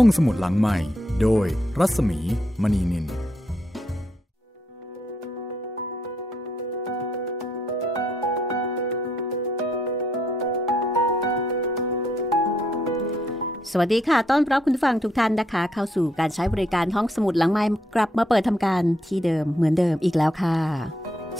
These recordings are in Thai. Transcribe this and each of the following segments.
ห้องสมุดหลังใหม่ โดยรัศมีมณีนิน สวัสดีค่ะ ต้อนรับคุณผู้ฟังทุกท่านนะคะ เข้าสู่การใช้บริการห้องสมุดหลังไม้กลับมาเปิดทำการที่เดิมเหมือนเดิมอีกแล้วค่ะ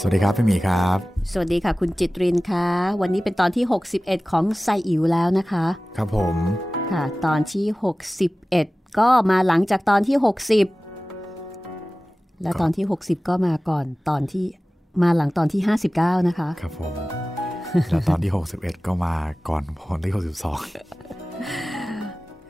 สวัสดีครับพี่หมีครับ สวัสดีค่ะ คุณจิตรินค่ะ วันนี้เป็นตอนที่ 61 ของไซอิ๋วแล้วนะคะ ครับผม ค่ะ ตอนที่ 61 ก็มาหลังจากตอนที่ 60 และตอนที่ 60 ก็มาก่อนตอนที่มาหลังตอนที่ 59 นะคะ ครับผม แล้วตอนที่ 61 ก็มาก่อนตอนที่ 62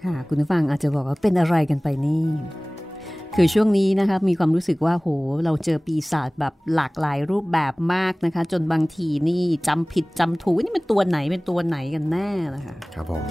ค่ะ คุณผู้ฟังอาจจะบอกว่าเป็นอะไรกันไปนี่ คือช่วงนี้นะคะมีความรู้สึกว่าโห เราเจอปีศาจแบบหลากหลายรูปแบบมากนะคะ จนบางทีนี่จำผิดจำถูกว่านี่เป็นตัวไหนเป็นตัวไหนกันแน่นะคะ ครับผม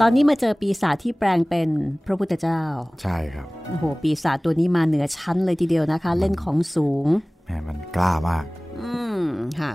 ตอนนี้มาเจอปีศาจที่แปลงเป็นพระพุทธเจ้า ใช่ครับโอ้โหปีศาจตัวนี้มาเหนือชั้นเลยทีเดียวนะคะ เล่นของสูงแหมมันกล้ามาก อืมค่ะ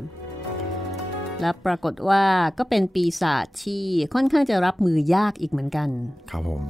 แล้วปรากฏว่าก็เป็นปีศาจที่ค่อนข้างจะรับมือยากอีกเหมือนกัน ครับผม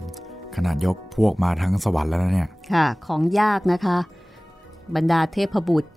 ขนาดยกพวกมาทั้งสวรรค์แล้วนะเนี่ย ค่ะ ของยากนะคะ บรรดาเทพบุตร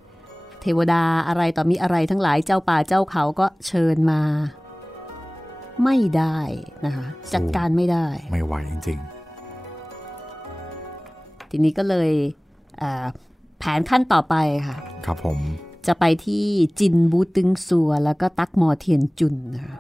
เทวดาอะไรต่อมีอะไรทั้งหลายเจ้าป่าเจ้าเขาก็เชิญมา ไม่ได้นะคะ จัดการไม่ได้ ไม่ไหวจริงทีนี้ก็เลยเอ่อแผนขั้นต่อไปค่ะๆครับผม จะไปที่จินบูตึงซัว แล้วก็ตักมอเทียนจุนนะคะ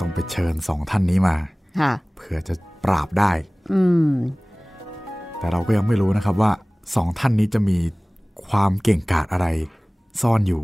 ต้องไปเชิญสองท่านนี้มา ค่ะ เพื่อจะ ปราบได้อืมแต่เราก็ยังไม่รู้นะครับว่าสองท่านนี้จะมีความเก่งกาจอะไรซ่อนอยู่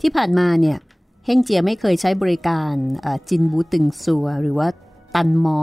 ที่ผ่านมาเนี่ยเฮงเจียไม่เคยใช้บริการเอ่อจินบูตึงซัว หรือว่าตันมอ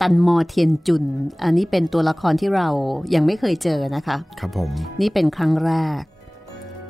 ตันมอเทียนจุน อันนี้เป็นตัวละครที่เรายังไม่เคยเจอนะคะ ครับผม นี่เป็นครั้งแรก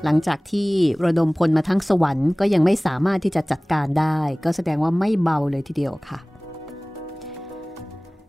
หลังจากที่ระดมพลมาทั้งสวรรค์ก็ยังไม่สามารถที่จะจัดการได้ ก็แสดงว่าไม่เบาเลยทีเดียวค่ะ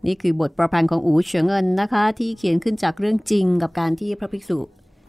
นี่คือบทประพันธ์ของอูเฉิงเอินนะคะ ที่เขียนขึ้นจากเรื่องจริงกับการที่พระภิกษุ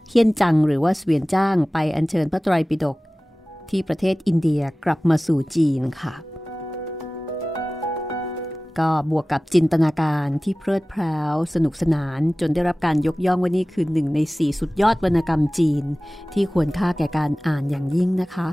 เฮียนจังหรือว่าเสวียนจ้างไปอัญเชิญพระไตรปิฎกที่ประเทศอินเดียกลับมาสู่จีนค่ะ ก็บวกกับจินตนาการที่เพลิดเพลาสนุกสนานจนได้รับการยกย่องว่านี่คือหนึ่งในสี่สุดยอดวรรณกรรมจีน ที่ควรค่าแก่การอ่านอย่างยิ่งนะคะ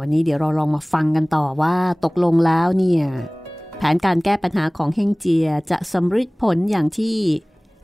วันนี้เดี๋ยวเราลองมาฟังกันต่อว่าตกลงแล้วเนี่ย แผนการแก้ปัญหาของเฮงเจียจะสำเร็จผลอย่างที่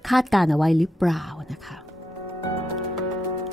คาดการเอาไว้หรือเปล่านะคะ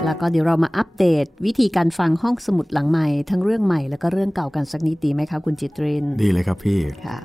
แล้วก็เดี๋ยวเรามาอัปเดต วิธีการฟังห้องสมุดหลังใหม่ทั้งเรื่องใหม่แล้วก็เรื่องเก่ากันสักนิดดีไหมคะคุณจิตริน ดีเลยครับพี่ค่ะ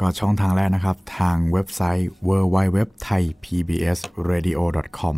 ก็ช่องทางแรกนะครับ ทางเว็บไซต์ www.thaipbsradio.com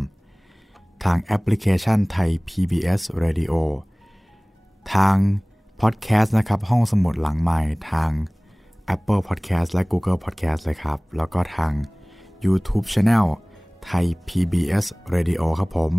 ทางแอปพลิเคชันไทย PBS Radio ทางพอดแคสต์นะครับ ห้องสมุดหลังใหม่ทาง Apple Podcast และ Google Podcast เลยครับ แล้วก็ทาง YouTube Channel ไทย PBS Radio ครับผม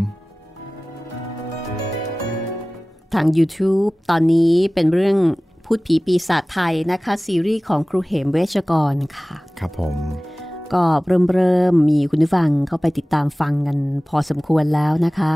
ทาง YouTube ตอนนี้เป็นเรื่องพูดผีปีศาจไทยนะคะ ซีรีส์ของครูเหมเวชกรค่ะ ครับผม ก็เริ่มเริ่มมีคุณผู้ฟังเข้าไปติดตามฟังกันพอสมควรแล้วนะคะ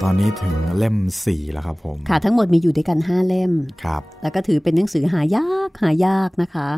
ตอนนี้ถึงเล่ม 4 แล้วครับผม ค่ะ ทั้งหมดมีอยู่ด้วยกัน 5 เล่ม ครับ แล้วก็ถือเป็นหนังสือหายากหายากนะคะ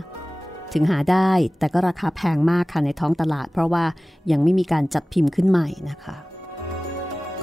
ถึงหาได้แต่ก็ราคาแพงมากค่ะในท้องตลาด เพราะว่ายังไม่มีการจัดพิมพ์ขึ้นใหม่นะคะ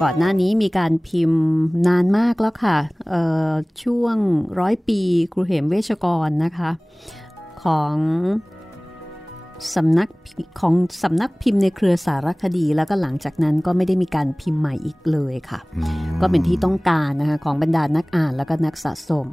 ก่อนหน้านี้มีการพิมพ์นานมากแล้วค่ะเอ่อช่วงร้อยปีครูเหมเวชกรนะคะ ของ สำนักของสำนักพิมพ์ในเครือสารคดี แล้วก็หลังจากนั้นก็ไม่ได้มีการพิมพ์ใหม่อีกเลยค่ะอืมก็เป็นที่ต้องการนะคะของบรรดานักอ่านแล้วก็นักสะสม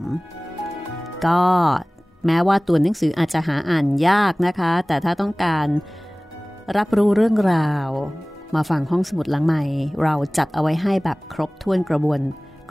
ก็แม้ว่าตัวหนังสืออาจจะหาอ่านยากนะคะ แต่ถ้าต้องการรับรู้เรื่องราว มาฟังห้องสมุดหลังใหม่ เราจัดเอาไว้ให้แบบครบถ้วนกระบวน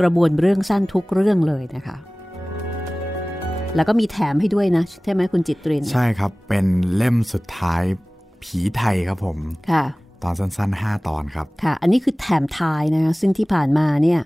กระบวนเรื่องสั้นทุกเรื่องเลยนะคะ แล้วก็มีแถมให้ด้วยนะ ใช่ไหมคุณจิตริน ใช่ครับ เป็นเล่มสุดท้ายผีไทยครับผมค่ะ ตอนสั้นๆ 5 ตอนครับ ค่ะ อันนี้คือแถมท้ายนะคะซึ่งที่ผ่านมาเนี่ย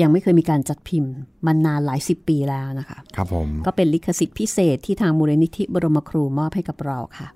ยังไม่เคยมีการจัดพิมพ์มันนานหลายสิบปีแล้วนะคะ ครับผม ก็เป็นลิขสิทธิ์พิเศษที่ทางมูลนิธิบรมครูมอบให้กับเราค่ะ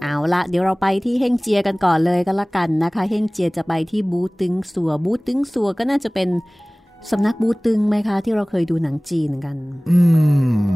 เอาละเดี๋ยวเราไปที่เฮ่งเจียกันก่อนเลยก็แล้วกันนะคะ เฮ่งเจียจะไปที่บูตึงสัว บูตึงสัวก็น่าจะเป็น สำนักบูตึงไหมคะ ที่เราเคยดูหนังจีนกัน อืม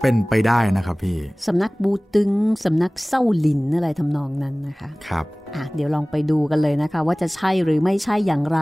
เป็นไปได้นะครับพี่ สำนักบูตึง สำนักเศร้าหลินอะไรทำนองนั้นนะคะ ครับอะเดี๋ยวลองไปดูกันเลยนะคะ ว่าจะใช่หรือไม่ใช่อย่างไร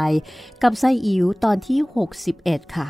กับไส้อิ๋วตอนที่ 61 ค่ะ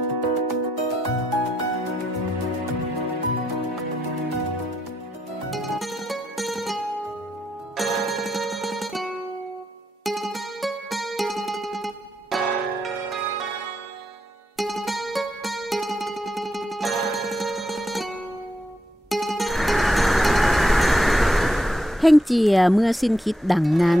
ยเมื่อสิ้นคิดดังนั้น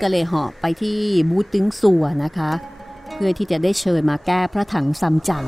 ก็เลยเหาะไปที่บูตึงสัวนะคะ เพื่อที่จะได้เชิญมาแก้พระถังซัมจั๋ง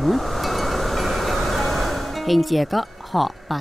เฮงเจียก็เหาะไป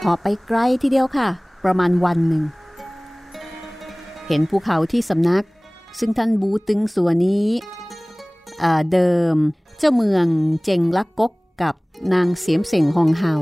เหาะไปไกลทีเดียวค่ะ ประมาณวันหนึ่ง เห็นภูเขาที่สำนัก ซึ่งท่านบูตึงสัวนี้เดิมเจ้าเมืองเจงลักกกกับนางเสียมเสงฮองเฮา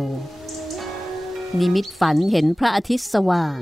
นิมิตฝันเห็นพระอาทิตย์สว่าง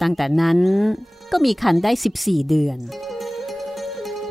ตั้งแต่นั้นก็มีคันได้ 14 เดือน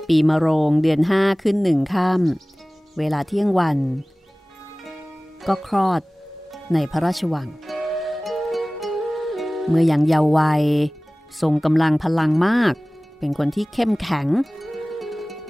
ปีมะโรงเดือน 5 ขึ้นหนึ่งค่ำเวลาเที่ยงวัน ก็คลอดในพระราชวัง เมื่ออยังเยาว์วัยทรงกำลังพลังมาก เป็นคนที่เข้มแข็ง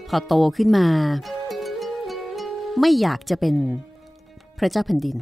พอโตขึ้นมา ไม่อยากจะเป็นพระเจ้าแผ่นดิน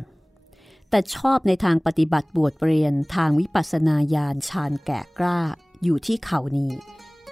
แต่ชอบในทางปฏิบัติบวชเรียนทางวิปัสสนาญาณชาญแก่กล้าอยู่ที่เขานี้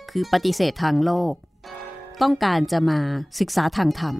คือปฏิเสธทางโลก ต้องการจะมาศึกษาทางธรรม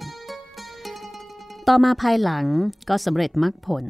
ต่อมาภายหลังก็สำเร็จมรรคผล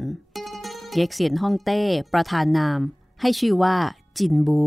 เยกเสียนฮ่องเต้ ประธานนาม ให้ชื่อว่าจินบู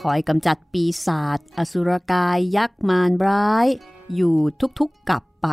คอยกำจัดปีศาจอสุรกายยักษ์มารร้าย อยู่ทุกๆกกลับไป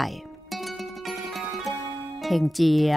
เฮงเจีย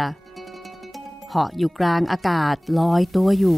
เหาะอยู่กลางอากาศลอยตัวอยู่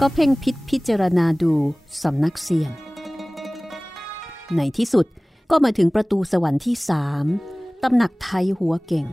ก็เพ่งพิษพิจารณาดูสำนักเซียนในที่สุดก็มาถึงประตูสวรรค์ที่สามตำหนักไทยหัวเก่ง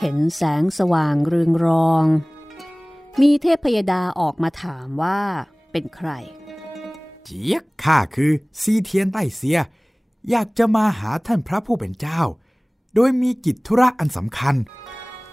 เห็นแสงสว่างเรืองรอง มีเทพพยดาออกมาถามว่าเป็นใคร เจียกข้าคือซีเทียนใต้เสีย อยากจะมาหาท่านพระผู้เป็นเจ้า โดยมีกิจธุระอันสำคัญ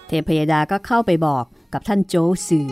เทพยดาก็เข้าไปบอกกับท่านโจซือ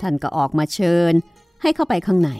ท่านก็ออกมาเชิญให้เข้าไปข้างใน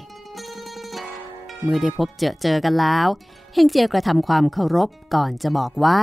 เมื่อได้พบเจอเจอกันแล้ว เฮงเจียกระทำความเคารพก่อนจะบอกว่า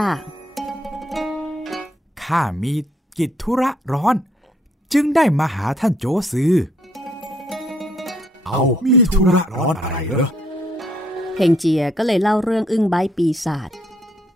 ข้ามีกิจธุระร้อน จึงได้มาหาท่านโจซือ เอามีธุระร้อนอะไรเหรอ เฮงเจียก็เลยเล่าเรื่องอึ้งใบปีศาจ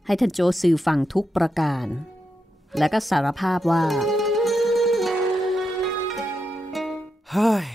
ให้ท่านโจซือฟังทุกประการ และก็สารภาพว่า เฮ้ย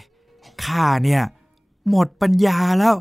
ข้าเนี่ย หมดปัญญาแล้ว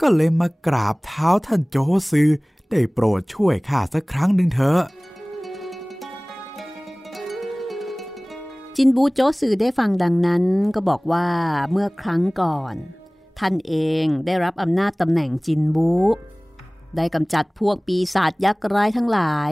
ก็เลยมากราบเท้าท่านโจซือได้โปรดช่วยข้าสักครั้งหนึ่งเถอะ จินบูโจซือได้ฟังดังนั้นก็บอกว่าเมื่อครั้งก่อน ท่านเองได้รับอำนาจตำแหน่งจินบู ได้กำจัดพวกปีศาจยักษ์ร้ายทั้งหลาย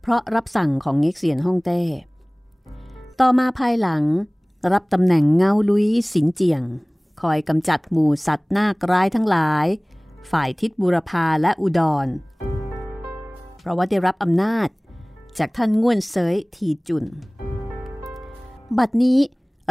เพราะรับสั่งของเง็กเซียนฮ่องเต้ ต่อมาภายหลัง รับตำแหน่งเงาลุยสินเจียง คอยกำจัดหมู่สัตว์หน้ากร้ายทั้งหลาย ฝ่ายทิศบุรพาและอุดร เพราะว่าได้รับอำนาจ จากท่านง่วนเซยทีจุน บัดนี้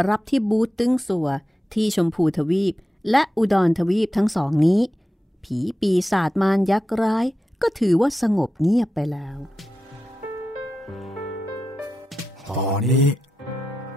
รับที่บูตึงสัวที่ชมพูทวีปและอุดรทวีปทั้งสองนี้ ผีปีศาจมารยักษ์ร้าย ก็ถือว่าสงบเงียบไปแล้ว ตอนนี้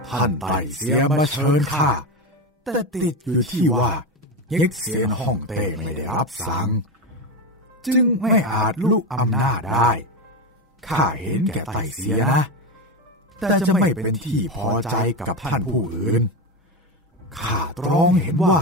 ท่านไต่เสียมาเชิญข้าแต่ติดอยู่ที่ว่าเย็กเสียนห้องเต้ไม่ได้รับสั่งจึงไม่อาจลุกอำนาจได้ข้าเห็นแก่ไต่เสียนะ แต่จะไม่เป็นที่พอใจกับท่านผู้อื่นข้าตรองเห็นว่า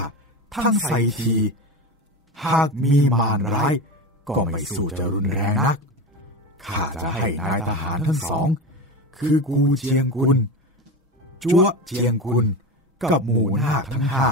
ทั้งไซที หากมีมารร้าย ก็ไม่สู้จะรุนแรงนัก ข้าจะให้นายทหารทั้งสอง คือกูเจียงกุลจัวเจียงกุลกับหมู่นาคทั้งห้า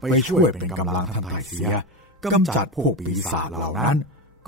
ไปช่วยเป็นกำลังท่านไตเสียกำจัดพวกปีศาจเหล่านั้น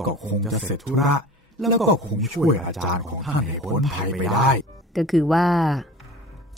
ก็คงจะเสร็จธุระ แล้วก็คงช่วยอาจารย์ของท่านให้พ้นภัยไปได้ ก็คือว่า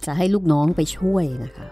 จะให้ลูกน้องไปช่วยนะคะ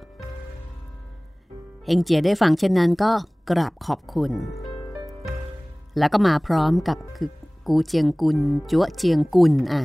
เฮงเจียได้ฟังเช่นนั้นก็ กราบขอบคุณ แล้วก็มาพร้อมกับคือกูเจียงกุลจัวเจียงกุลอะ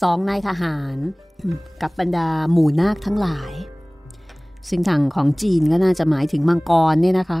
สองนายทหารกับบรรดาหมู่นาคทั้งหลาย ซึ่งทางของจีนก็น่าจะหมายถึงมังกรเนี่ยนะคะ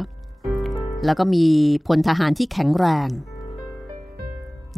แล้วก็มีพลทหารที่แข็งแรง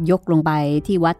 ยกลงไปที่วัด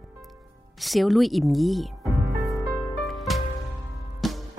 เซียวลุยอิมยี่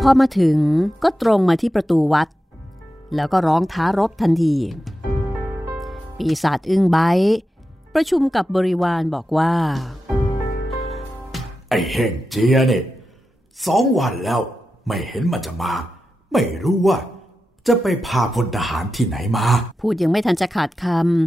พอมาถึงก็ตรงมาที่ประตูวัด แล้วก็ร้องท้ารบทันที ปีศาจอึ้งไบประชุมกับบริวารบอกว่า ไอ้เฮงเจียเนี่ยสองวันแล้วไม่เห็นมันจะมา ไม่รู้ว่า จะไปพาพลทหารที่ไหนมา พูดยังไม่ทันจะขาดค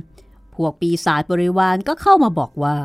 ำพวกปีศาจบริวารก็เข้ามาบอกว่า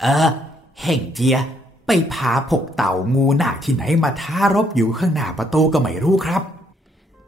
เออเฮงเจีย ไปพาพกเต่างูหนักที่ไหนมาท้ารบอยู่ข้างหน้าประตูก็ไม่รู้ครับ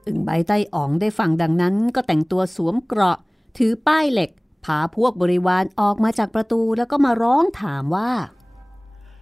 อึ่งใบใต้อ๋องได้ฟังดังนั้นก็แต่งตัวสวมเกราะ ถือป้ายเหล็กพาพวกบริวารออกมาจากประตูแล้วก็มาร้องถามว่า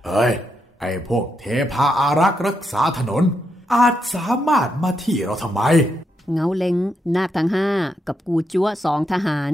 เอ้ย ไอ้พวกเทพาอารักษ์รักษาถนน อาจสามารถมาที่เราทำไม เงาเล้งนาคทั้งห้ากับกูจั้วสองทหาร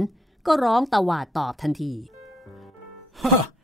ก็ร้องตวาดตอบทันที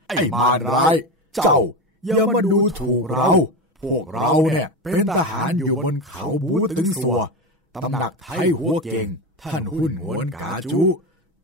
ไอ้มารร้าย เจ้า อย่ามาดูถูกเรา พวกเราเนี่ยเป็นทหารอยู่บนเขาบูตึงสัว ตำหนักไทยหัวเก่ง ท่านหุ่นหวนกาจู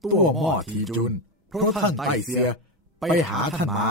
ตัวหม้อทีจุน เพราะท่านไต้เสีย ไปหาท่านมา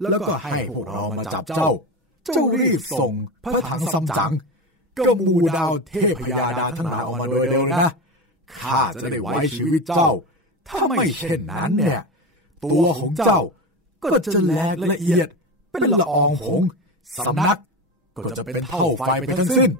แล้วก็ให้พวกเรามาจับเจ้า เจ้ารีบส่งพระถังซัมจั๋งก็มูดาวเทพยาดาทั้งหลายออกมาโดยเร็วนะข้าจะได้ไว้ชีวิตเจ้า ถ้าไม่เช่นนั้นเนี่ย ตัวของเจ้าก็จะแหลกละเอียดเป็นละอองหงสำนักก็จะเป็นเท่าไฟไปทั้งสิ้น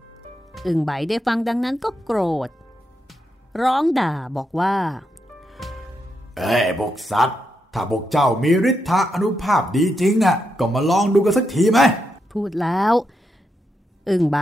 อึ่งใบได้ฟังดังนั้นก็โกรธ ร้องด่าบอกว่า เอ้ยบกสัตว์ ถ้าบกเจ้ามีฤทธาอนุภาพดีจริงน่ะ ก็มาลองดูกันสักทีไหม พูดแล้ว อึ่งใบ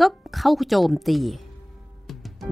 ก็เข้าโจมตี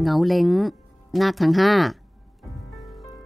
เงาเล้งนาคทั้งห้า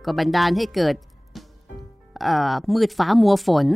ก็บันดาลให้เกิดเอ่อมืดฟ้ามัวฝน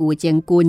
กูเจียงกุล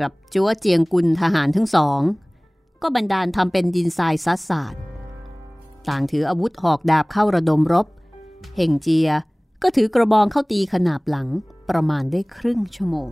กับจัวเจียงกุลทหารทั้งสอง ก็บันดาลทำเป็นดินทรายซัดสาดต่างถืออาวุธหอกดาบเข้าระดมรบเห่งเจียก็ถือกระบองเข้าตีขนาบหลังประมาณได้ครึ่งชั่วโมง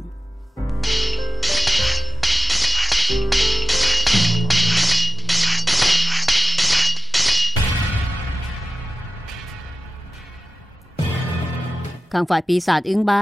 ข้างฝ่ายปีศาจอึ้งไบ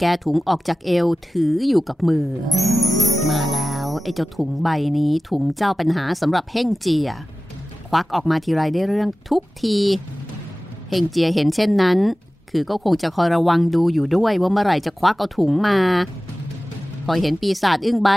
แกถุงออกจากเอวถืออยู่กับมือม ไอ้เจ้าถุงใบนี้ถุงเจ้าปัญหาสำหรับเฮ่งเจีย ควักออกมาทีไรได้เรื่องทุกที เฮงเจียเห็นเช่นนั้น คือก็คงจะคอยระวังดูอยู่ด้วยว่าเมื่อไหร่จะควักเอาถุงมา พอเห็นปีศาจอึ้งไบ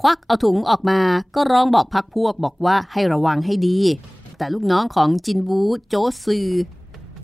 ควักเอาถุงออกมาก็ร้องบอกพักพวกบอกว่าให้ระวังให้ดี แต่ลูกน้องของจินวูโจซือ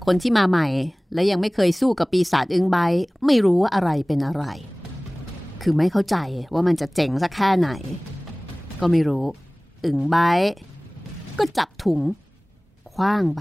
คนที่มาใหม่ และยังไม่เคยสู้กับปีศาจอึ้งไบไม่รู้ว่าอะไรเป็นอะไร คือไม่เข้าใจว่ามันจะเจ๋งสักแค่ไหน ก็ไม่รู้ อึ่งไบก็จับถุงคว้างไป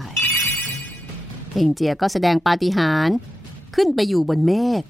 เฮงเจียก็แสดงปาฏิหาริย์ขึ้นไปอยู่บนเมฆ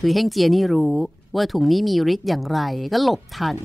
คือเฮงเจียนี่รู้ว่าถุงนี้มีฤทธิ์อย่างไรก็หลบทัน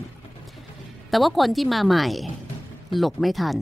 แต่ว่าคนที่มาใหม่ หลบไม่ทัน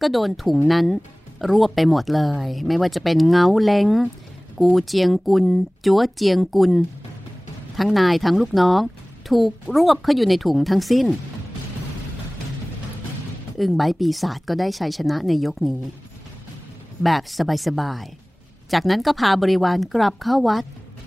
ก็โดนถุงนั้นรวบไปหมดเลย ไม่ว่าจะเป็นเงาเล้ง กูเจียงกุลจัวเจียงกุล ทั้งนายทั้งลูกน้อง ถูกรวบเข้าอยู่ในถุงทั้งสิ้น อึ้งใบปีศาจก็ได้ชัยชนะในยกนี้ แบบสบายๆ จากนั้นก็พาบริวารกลับเข้าวัด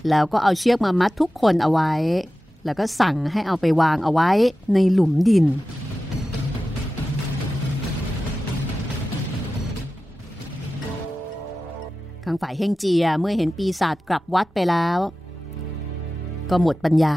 แล้วก็เอาเชือกมามัดทุกคนเอาไว้ แล้วก็สั่งให้เอาไปวางเอาไว้ในหลุมดินข้างฝ่ายเฮงเจียเมื่อเห็นปีศาจกลับวัดไปแล้ว ก็หมดปัญญา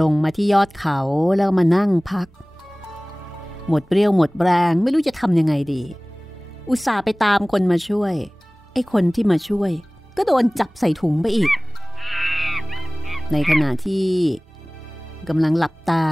ลงมาที่ยอดเขาแล้วมานั่งพัก หมดเปรี้ยวหมดแรงไม่รู้จะทำยังไงดี อุตส่าห์ไปตามคนมาช่วย ไอ้คนที่มาช่วย ก็โดนจับใส่ถุงไปอีก ในขณะที่กำลังหลับตา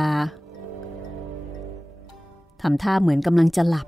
ทำท่าเหมือนกำลังจะหลับ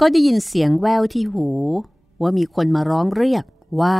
ก็ได้ยินเสียงแววที่หูว่ามีคนมาร้องเรียกว่า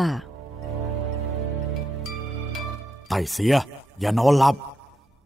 ไต่เสีย อย่านอนหลับ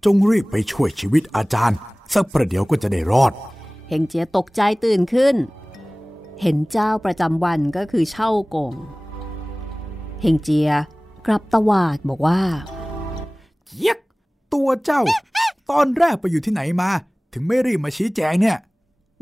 จงรีบไปช่วยชีวิตอาจารย์ สักประเดี๋ยวก็จะได้รอด เฮงเจียตกใจตื่นขึ้น เห็นเจ้าประจำวันก็คือเช่ากง เฮงเจียกลับตวาดบอกว่าเจี๊ยกตัวเจ้า ตอนแรกไปอยู่ที่ไหนมา ถึงไม่รีบมาชี้แจงเนี่ย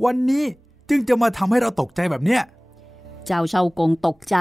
วันนี้จึงจะมาทำให้เราตกใจแบบเนี้ยเจ้าเช่ากงตกใจ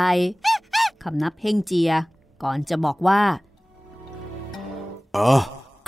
คำนับเฮงเจีย ก่อนจะบอกว่า เออ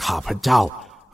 ข้าพระเจ้า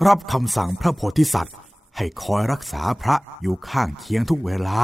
รับคำสั่งพระโพธิสัตว์ ให้คอยรักษาพระอยู่ข้างเคียงทุกเวลา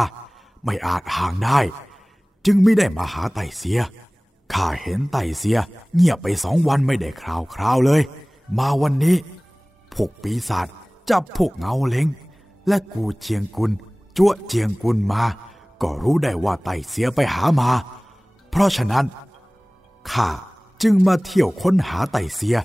ไม่อาจห่างได้ จึงไม่ได้มาหาไต่เสีย ข้าเห็นไต่เสีย เงียบไปสองวันไม่ได้คราวคราวเลย มาวันนี้ พวกปีศาจจับพวกเงาเล้ง และกูเชียงกุลจั่วเจียงกุลมา ก็รู้ได้ว่าไต่เสียไปหามา เพราะฉะนั้นข้าจึงมาเที่ยวค้นหาไต่เสีย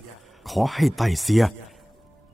ขอให้ไต่เสีย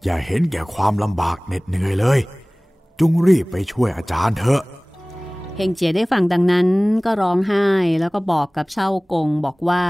อย่าเห็นแก่ความลำบากเหน็ดเหนื่อยเลย จงรีบไปช่วยอาจารย์เถอะเฮงเจียได้ฟังดังนั้นก็ร้องไห้แล้วก็บอกกับเช่ากงบอกว่า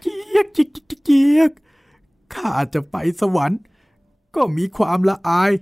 เจียกเจียกเจียกเจียกข้าจะไปสวรรค์ ก็มีความละอาย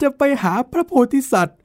จะไปหาพระโพธิสัตว์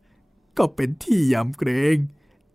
ก็เป็นที่ยำเกรง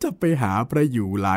จะไปหาพระอยู่ไล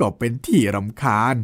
ก็เป็นที่รำคาญ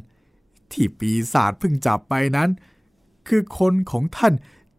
ที่ปีศาจเพิ่งจับไปนั้น คือคนของท่าน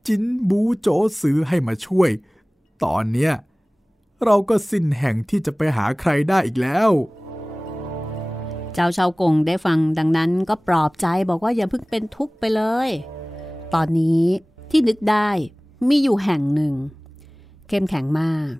จินบูโจซื้อให้มาช่วย ตอนเนี้ยเราก็สิ้นแห่งที่จะไปหาใครได้อีกแล้ว เจ้าช่ากงได้ฟังดังนั้นก็ปลอบใจบอกว่าอย่าเพิ่งเป็นทุกข์ไปเลย ตอนนี้ที่นึกได้มีอยู่แห่งหนึ่ง เข้มแข็งมาก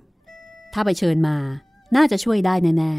ถ้าไปเชิญมาน่าจะช่วยได้แน่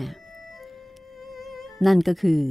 ๆ นั่นก็คือ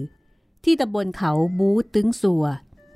ที่ตำบลเขาบูตึงสัว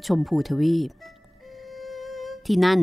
ชมพูทวีป ที่นั่น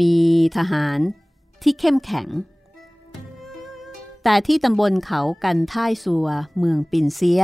มีทหารที่เข้มแข็ง แต่ที่ตำบลเขากันท่ายสัวเมืองปินเซีย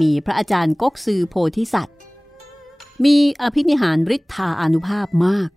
มีพระอาจารย์ก๊กซือโพธิสัตว์ มีอภินิหารฤทธาอนุภาพมาก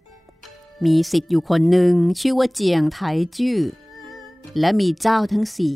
มีสิทธิ์อยู่คนหนึ่งชื่อว่าเจียงไถจื้อและมีเจ้าทั้งสี่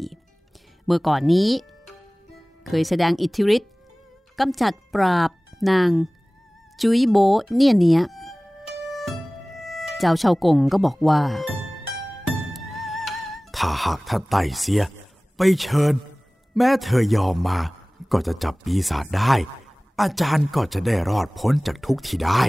เมื่อก่อนนี้ เคยแสดงอิทธิฤทธิ์ กำจัดปราบนาง จุยโบเนี่ยเนี้ยเจ้าเชากงก็บอกว่า ถ้าหากท่านไต่เสีย ไปเชิญ แม้เธอยอมมาก็จะจับปีศาจได้ อาจารย์ก็จะได้รอดพ้นจากทุกข์ที่ได้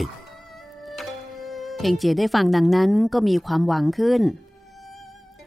เฮงเจียได้ฟังดังนั้นก็มีความหวังขึ้น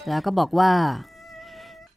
แล้วก็บอกว่า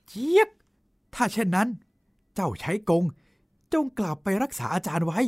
เจี๊ยบ ถ้าเช่นนั้น เจ้าใช้กง จงกลับไปรักษาอาจารย์ไว้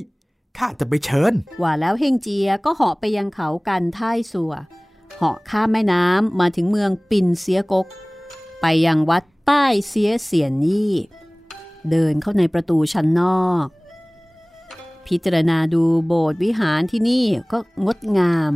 ข้าจะไปเชิญ ว่าแล้วเฮงเจียก็เหาะไปยังเขากันท่ายสัว เหาะข้ามแม่น้ำมาถึงเมืองปินเสียกก ไปยังวัดใต้เสียเสียนยี่ เดินเข้าในประตูชั้นนอก พิจารณาดูโบสถ์วิหารที่นี่ก็งดงาม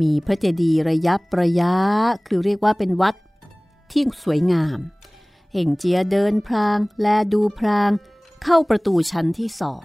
มีพระเจดีย์ระยับระยะ คือเรียกว่าเป็นวัดที่สวยงาม เห่งเจียเดินพราง แลดูพราง เข้าประตูชั้นที่สอง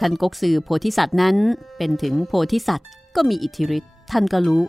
ท่านกกสือโพธิสัตว์นั้นเป็นถึงโพธิสัตว์ก็มีอิทธิฤทธิ์ท่านก็รู้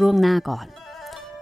ร่วงหน้าก่อน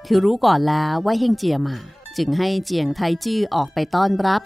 คือรู้ก่อนแล้วว่าเฮงเจียมา จึงให้เจียงไทจื้อออกไปต้อนรับ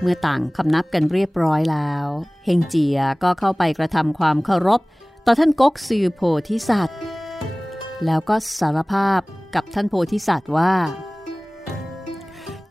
เมื่อต่างคำนับกันเรียบร้อยแล้วเฮงเจียก็เข้าไปกระทำความเคารพ ต่อท่านกกซือโพธิสัตว์ แล้วก็สารภาพกับท่านโพธิสัตว์ว่า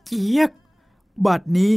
เจีย บัดนี้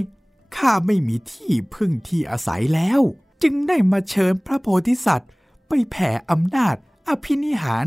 ข้าไม่มีที่พึ่งที่อาศัยแล้ว จึงได้มาเชิญพระโพธิสัตว์ ไปแผ่อำนาจอภินิหาร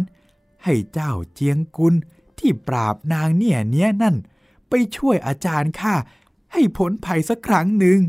ให้เจ้าเจียงกุลที่ปราบนางเนี่ยเนี้ยนั่น ไปช่วยอาจารย์ข้าให้พ้นภัยสักครั้งหนึ่ง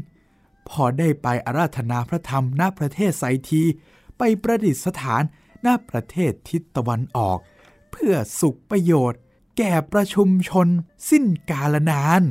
พอได้ไปอาราธนาพระธรรมณประเทศไซที ไปประดิษฐานณประเทศทิศตะวันออก เพื่อสุขประโยชน์ แก่ประชุมชนสิ้นกาลนาน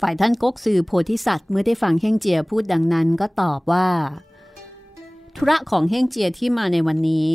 ฝ่ายท่านก๊กซือโพธิสัตว์เมื่อได้ฟังเฮ่งเจียพูดดังนั้นก็ตอบว่า ธุระของเฮ่งเจียที่มาในวันนี้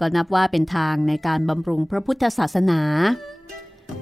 ก็นับว่าเป็นทางในการบำรุงพระพุทธศาสนา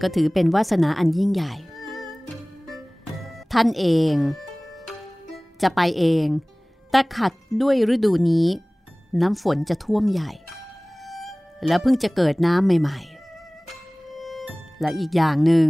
ก็ถือเป็นวาสนาอันยิ่งใหญ่ ท่านเอง จะไปเอง แต่ขัดด้วยฤดูนี้ น้ำฝนจะท่วมใหญ่ แล้วเพิ่งจะเกิดน้ำใหม่ ๆ และอีกอย่างหนึ่ง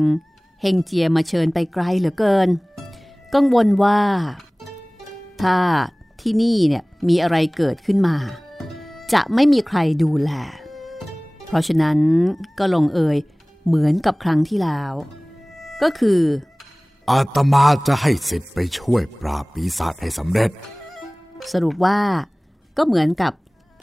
ฮงเจียมาเชิญไปไกลเหลือเกิน กังวลว่า ถ้าที่นี่เนี่ยมีอะไรเกิดขึ้นมา จะไม่มีใครดูแล เพราะฉะนั้นก็ลงเอยเหมือนกับครั้งที่แล้ว ก็คือ อาตมาจะให้สิทธิ์ไปช่วยปราบปีศาจให้สำเร็จ สรุปว่าก็เหมือนกับ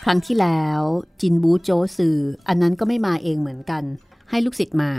ครั้งที่แล้ว จินบูโจซือ อันนั้นก็ไม่มาเองเหมือนกัน ให้ลูกศิษย์มา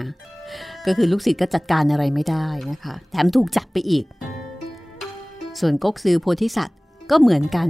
ก็คือลูกศิษย์ก็จัดการอะไรไม่ได้นะคะ แถมถูกจับไปอีก ส่วนก๊กซือโพธิสัตว์ก็เหมือนกัน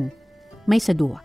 ไม่สะดวก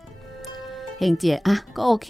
เฮงเจียอะก็โอเค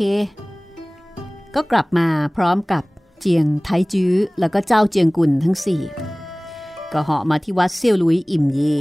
ก็กลับมาพร้อมกับเจียงไทจื้อ แล้วก็เจ้าเจียงกุนทั้งสี่ก็เหาะมาที่วัดเซี่ยวลุยอิ่มเย่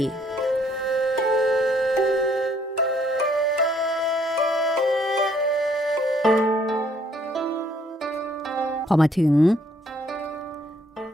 พอมาถึง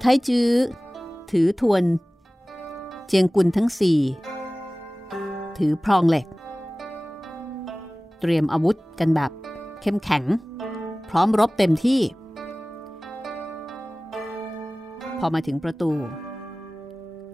ไทจื้อ ถือทวน เจียงกุนทั้งสี่ถือพรองเหล็ก เตรียมอาวุธกันแบบเข้มแข็ง พร้อมรบเต็มที่ พอมาถึงประตู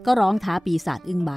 ก็ร้องท้าปีศาจอึ้งใบ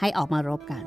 ให้ออกมารบกัน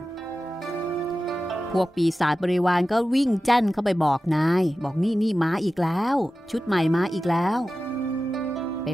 พวกปีศาจบริวารก็วิ่งแจ้นเข้าไปบอกนาย บอกนี่นี่มาอีกแล้ว ชุดใหม่มาอีกแล้ว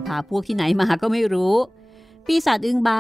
พาพวกที่ไหนมาก็ไม่รู้ ปีศาจอึ้งใบ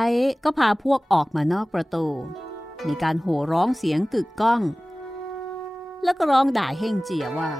ก็พาพวกออกมานอกประตู มีการโห่ร้องเสียงกึกก้อง แล้วก็ร้องด่าเฮ่งเจียว่า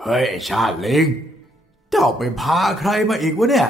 เฮ้ยไอ้ชาติลิง เจ้าไปพาใครมาอีกวะเนี่ย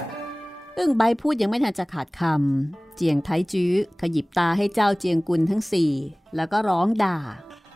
อึ้งใบพูดยังไม่ทันจะขาดคำเจียงไทจื้อขยิบตาให้เจ้าเจียงกุลทั้งสี่ แล้วก็ร้องด่า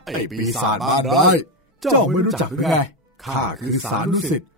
ไอ้ปีศาจมารร้ายเจ้าไม่รู้จักหรือไงข้าคือสานุสิทธิ์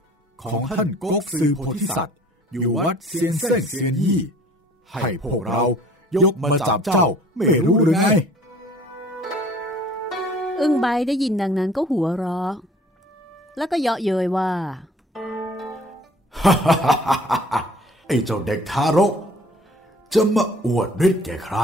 ของท่านก๊กซือโพธิสัตว์ อยู่วัดเซียนเซ่งเซียนยี่ให้พวกเรายกมาจับเจ้าไม่รู้หรือไงอึ้งใบได้ยินดังนั้นก็หัวเราะแล้วก็เยาะเย้ยว่าไอ้เจ้าเด็กทารก จะมาอวดฤทธิ์แก่ใคร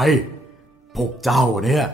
พวกเจ้าเนี่ย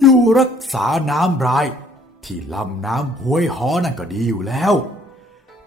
อยู่รักษาน้ำราย ที่ลำน้ำห้วยหอนั่นก็ดีอยู่แล้ว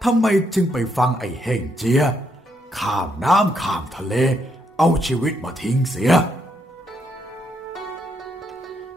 ทำไมจึงไปฟังไอ้เฮงเจีย ข้ามน้ำข้ามทะเล เอาชีวิตมาทิ้งเสีย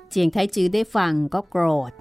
เจียงไทจื้อได้ฟังก็โกรธ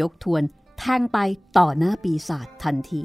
ยกทวนแทงไปต่อหน้าปีศาจทันที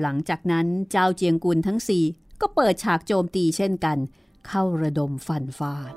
หลังจากนั้นเจ้าเจียงกุลทั้งสี่ก็เปิดฉากโจมตีเช่นกัน เข้าระดมฟันฟาด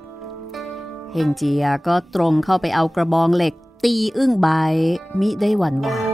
เฮงเจียก็ตรงเข้าไปเอากระบองเหล็กตีอึ้งใบมิได้หวั่นหวทั้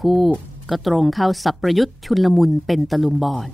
คู่ ก็ตรงเข้าสับประยุทธ์ชุนลมุนเป็นตะลุมบอล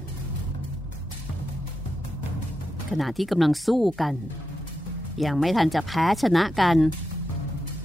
ขณะที่กำลังสู้กัน ยังไม่ทันจะแพ้ชนะกัน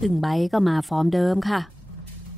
อึ่งใบก็มาฟอร์มเดิมค่ะ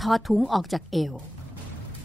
ทอดทุ้งออกจากเอว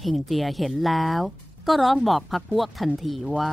เฮงเจียเห็นแล้ว ก็ร้องบอกพักพวกทันทีว่า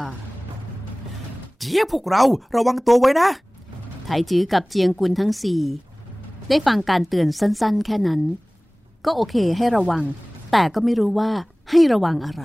เจียพวกเราระวังตัวไว้นะไถจื้อกับเจียงกุลทั้งสี่ได้ฟังการเตือนสั้นๆ แค่นั้น ก็โอเคให้ระวัง แต่ก็ไม่รู้ว่าให้ระวังอะไร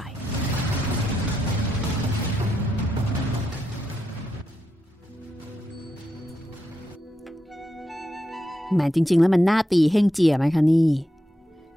แหมจริง ๆ แล้วมันน่าตีเฮ่งเจียไหมคะนี่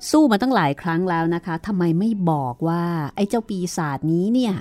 สู้มาตั้งหลายครั้งแล้วนะคะทำไมไม่บอกว่าไอ้เจ้าปีศาจนี้เนี่ย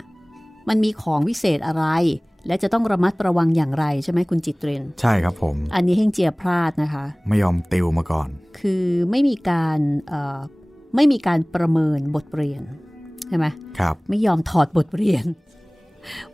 มันมีของวิเศษอะไร และจะต้องระมัดระวังอย่างไรใช่ไหมคุณจิตเรนใช่ครับผม อันนี้เฮ่งเจียพลาดนะคะ ไม่ยอมติวมาก่อน คือไม่มีการเอ่อ ไม่มีการประเมินบทเรียนใช่ไหมครับไม่ยอมถอดบทเรียน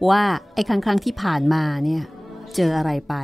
ว่าไอ้ครั้งครั้งที่ผ่านมาเนี่ยเจออะไรไป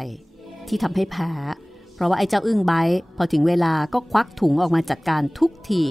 ที่ทำให้แพ้เพราะว่าไอ้เจ้าอึ้งไบท์พอถึงเวลาก็ควักถุงออกมาจัดการทุกที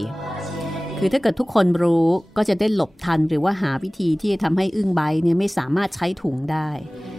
คือถ้าเกิดทุกคนรู้ก็จะได้หลบทันหรือว่าหาวิธีที่จะทำให้อึ้งไบท์เนี่ยไม่สามารถใช้ถุงได้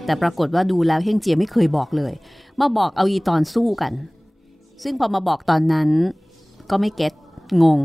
แต่ปรากฏว่าดูแล้วเฮงเจียไม่เคยบอกเลย มาบอกเอาอีตอนสู้กัน ซึ่งพอมาบอกตอนนั้นก็ไม่เก็ตงง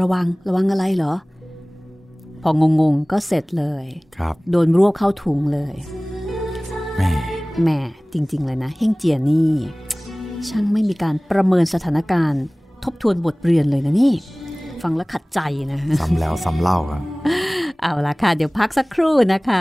ระวังระวังอะไรเหรอ พองงงๆก็เสร็จเลยครับ โดนรวบเข้าถุงเลยแม่แหม่จริง ๆ เลยนะ เฮงเจียนี่ ช่างไม่มีการประเมินสถานการณ์ ทบทวนบทเรียนเลยนะนี่ ฟังแล้วขัดใจนะซ้ำแล้วซ้ำเล่าครับเอาละค่ะ เดี๋ยวพักสักครู่นะคะ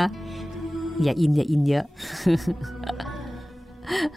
อย่าอินอย่าอินเยอะ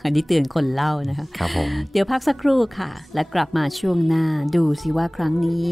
อันนี้เตือนคนเล่านะคะครับผมเดี๋ยวพักสักครู่ค่ะ และกลับมาช่วงหน้าดูสิว่าครั้งนี้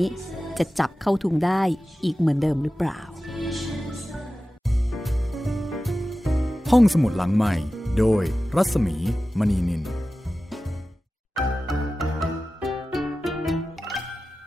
จะจับเข้าถุงได้อีกเหมือนเดิมหรือเปล่า ห้องสมุดหลังใหม่ โดยรัศมีมณีนิน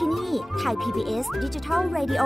ดนตรีได้ที่นี่ Thai PBS Digital Radio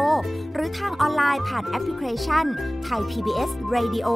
หรือทางออนไลน์ผ่านแอปพลิเคชันThai PBS Radio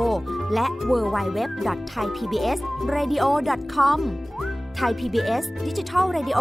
และ www.thaipbsradio.com Thai PBS Digital Radio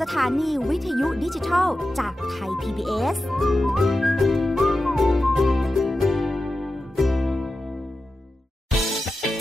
สถานีวิทยุดิจิทัลจากไทย PBS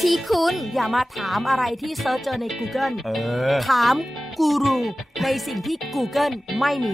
ที่คุณอย่ามาถามอะไรที่ search เจอใน Google เออ ถามกูรูในสิ่งที่ Google ไม่มี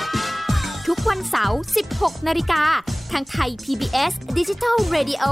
ทุกวันเสาร์ 16 นาฬิกา ทางไทย PBS Digital Radio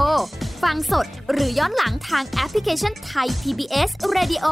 ฟังสดหรือย้อนหลังทางแอปพลิเคชันไทย PBS Radio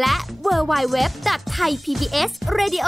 และ w w w t h a i PBS Radio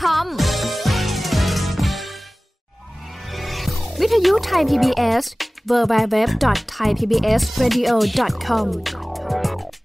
com วิทยุไทย PBS www.thaipbsradio.com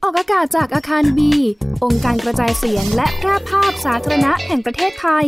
ออกอากาศจากอาคารบี องค์การกระจายเสียงและแพร่ภาพสาธารณะแห่งประเทศไทย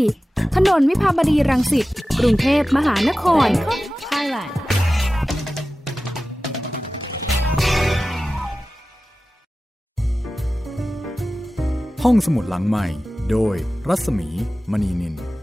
ถนนวิภาวดีรังสิต กรุงเทพมหานคร Thailand ห้องสมุดหลังใหม่ โดยรัศมีมณีนิน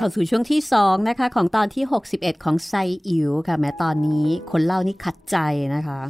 เข้าสู่ช่วงที่ 2 นะคะ ของตอนที่ 61 ของไซอิ๋วค่ะ แม้ตอนนี้คนเล่านี่ขัดใจนะคะ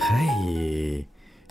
เฮ้ย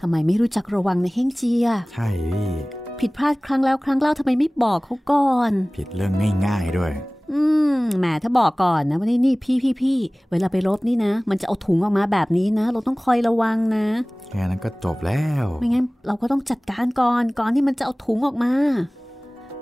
ทำไมไม่รู้จักระวังในเฮงเจีย ใช่พี่ผิดพลาดครั้งแล้วครั้งเล่าทำไมไม่บอกเขาก่อน ผิดเรื่องง่ายๆด้วย อืมแหมถ้าบอกก่อนนะว่านี่นี่พี่พี่พี่เวลาไปรบนี่นะ มันจะเอาถุงออกมาแบบนี้นะ เราต้องคอยระวังนะแค่นั้นก็จบแล้ว ไม่งั้นเราก็ต้องจัดการก่อนก่อนที่มันจะเอาถุงออกมา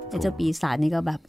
ไอ้เจ้าปีศาจนี่ก็แบบ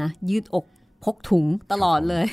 นะยืดอกพกถุงตลอดเลย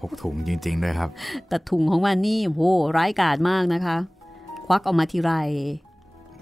พกถุงจริงๆด้วยครับ แต่ถุงของมันนี่โหร้ายกาจมากนะคะ ควักออกมาทีไร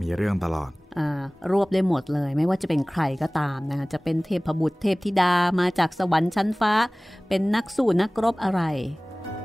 มีเรื่องตลอดอ่ารวบได้หมดเลย ไม่ว่าจะเป็นใครก็ตามนะคะจะเป็นเทพบุตรเทพธิดามาจากสวรรค์ชั้นฟ้า เป็นนักสู้นักรบอะไร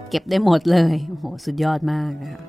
เก็บได้หมดเลยโอ้โหสุดยอดมากนะคะ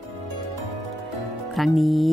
ครั้งนี้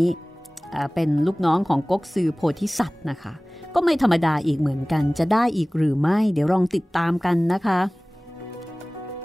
อ่าเป็นลูกน้องของก๊กซือโพธิสัตว์นะคะ ก็ไม่ธรรมดาอีกเหมือนกันจะได้อีกหรือไม่ เดี๋ยวลองติดตามกันนะคะ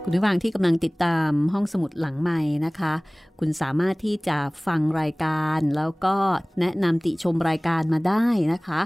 คุณผู้ฟังที่กำลังติดตามห้องสมุดหลังใหม่นะคะ คุณสามารถที่จะฟังรายการแล้วก็แนะนำติชมรายการมาได้นะคะ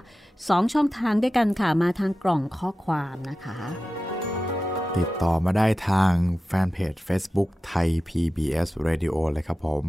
สองช่องทางด้วยกันค่ะ มาทางกล่องข้อความนะคะ ติดต่อมาได้ทางแฟนเพจ Facebook ไทย PBS Radio เลยครับผม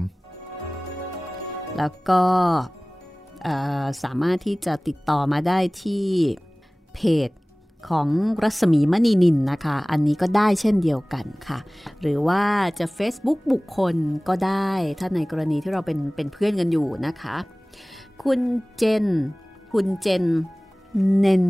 แล้วก็เอ่อ สามารถที่จะติดต่อมาได้ที่เพจของรัศมีมณีนินนะคะ อันนี้ก็ได้เช่นเดียวกันค่ะ หรือว่าจะ Facebook บุคคลก็ได้ ถ้าในกรณีที่เราเป็นเป็นเพื่อนกันอยู่นะคะ คุณเจน คุณเจนเน้น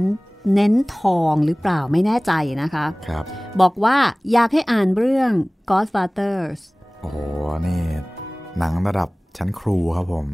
เน้นทองหรือเปล่าไม่แน่ใจนะคะครับบอกว่าอยากให้อ่านเรื่อง Godfathers โอ้โห นี่หนังระดับชั้นครูครับผม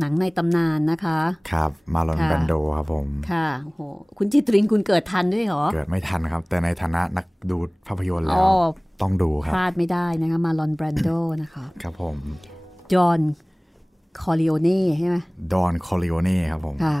หนังในตำนานนะคะ ครับ มาลอนค่ะแบนโดครับผม ค่ะโอ้โหคุณจิตรินคุณเกิดทันด้วยเหรอ เกิดไม่ทันครับ แต่ในฐานะนักดูภาพยนตร์แล้อ๋วอต้องดูคพรับลาดไม่ได้นะคะมาลอนแบรนโดนะคะ ครับผม จอห์นคอริโอเน่ใช่ไหมดอนคอริโอเน่ครับผม ค่ะ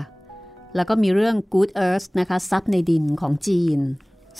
แล้วก็มีเรื่อง Good Earth นะคะซับในดินของจีน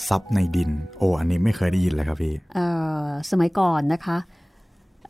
ซับในดิน โอ้ อันนี้ไม่เคยได้ยินเลยครับพี่เอ่อสมัยก่อนนะคะ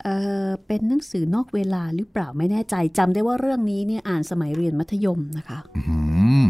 เอ่อเป็นหนังสือนอกเวลาหรือเปล่าไม่แน่ใจจำได้ว่าเรื่องนี้เนี่ยอ่านสมัยเรียนมัธยมนะคะอื้อหือ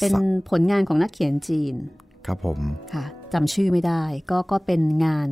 เป็นผลงานของนักเขียนจีน ครับผมค่ะจำชื่อไม่ได้ ก็ก็เป็นงาน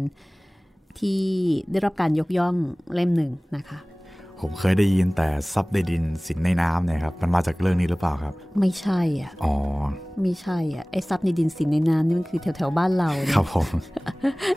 ที่ได้รับการยกย่องเล่มหนึ่งนะคะ ผมเคยได้ยินแต่ซับในดินสินในน้ำเนี่ยครับมันมาจากเรื่องนี้หรือเปล่าครับ ไม่ใช่อะอ๋อไม่ใช่อะไอ้ซับในดินสินในน้ำนี่มันคือแถวแถวๆบ้านเราคเนี่ยรับผม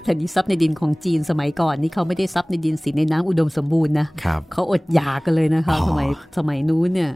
แต่นี่ซับในดินของจีนสมัยก่อนนี่เขาไม่ได้ซับในดินสินในน้ำอุดมสมบูรณ์นะครับเขาอดอยากกันเลยนะคะอ๋อสมัยสมัยนู้นเนี่ย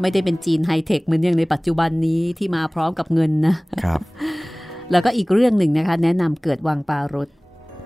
ไม่ได้เป็นจีนไฮเทคเหมือนอย่างในปัจจุบันนี้ที่มาพร้อมกับเงินนะครับ แล้วก็อีกเรื่องหนึ่งนะคะ แนะนำเกิดวังปารุษ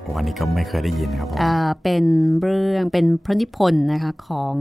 โอ้อันนี้ก็ไม่เคยได้ยินครับผมอ่าเป็นเรื่องเป็นพระนิพนธ์นะคะของ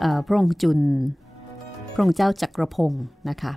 เออพระองค์จุนพระองค์เจ้าจักรพงศ์นะคะ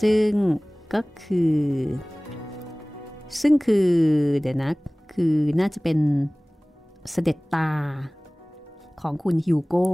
ซึ่งก็คือ ซึ่งคือเดี๋ยวนะคือน่าจะเป็นเสด็จตาของคุณฮิวโก้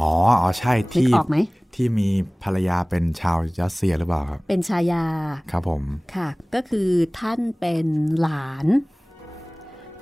อ๋อ อ๋อ ใช่นึกที่ออกไหม ที่มีภรรยาเป็นชาวรัสเซียหรือเปล่าครับ เป็นชายา ครับผม ค่ะ ก็คือท่านเป็นหลาน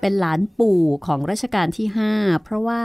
เป็นหลานปู่ของรัชกาลที่ 5 เพราะว่า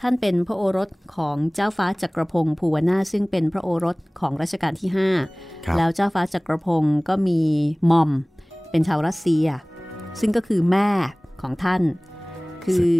ท่านเป็นพระโอรสของเจ้าฟ้าจักรพงศ์ภูวนาถซึ่งเป็นพระโอรสของรัชกาลที่ครับ5แล้วเจ้าฟ้าจักรพงศ์ก็มีมอม เป็นชาวรัสเซีย ซึ่งก็คือแม่ของท่าน คือ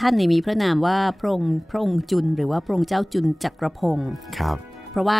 ท่านเนี่ยมีพระนามว่าพระองค์พระองค์จุนหรือว่าพระองค์เจ้าจุนจักรพงศ์ครับ เพราะว่า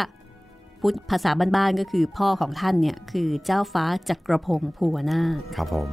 พุทธภาษาบ้านๆก็คือพ่อของท่านเนี่ยคือเจ้าฟ้าจักรพงศ์ภูวนาถครับผม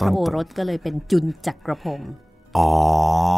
พระโอรสก็เลยเป็นจุนจักรพงศ์อ๋อ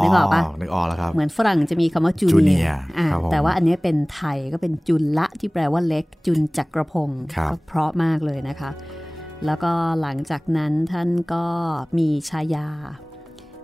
นึกออกปะนึกออกแล้วครับ เหมือนฝรั่งจะมีคำว่าจู Junior เนียอ่าครับผมแต่ว่าอันนี้เป็นไทยก็เป็นจุนละที่แปลว่าเล็ก จุนจักรพงศ์ครับก็เพราะมากเลยนะคะ แล้วก็หลังจากนั้นท่านก็มีชายา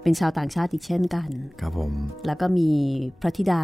เป็นชาวต่างชาติอีกเช่นกัน ครับผม แล้วก็มีพระธิดา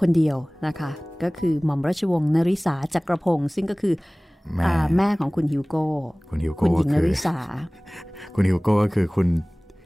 คนเดียวนะคะ ก็คือหม่อมราชวงศ์นริษาจักรพงศ์ซึ่งก็คือ แม่อ่าแม่ของคุณฮิวโก้คุณฮิวโก้คุณหญิงนริศราคุณฮิวโก้ก็คือคุณ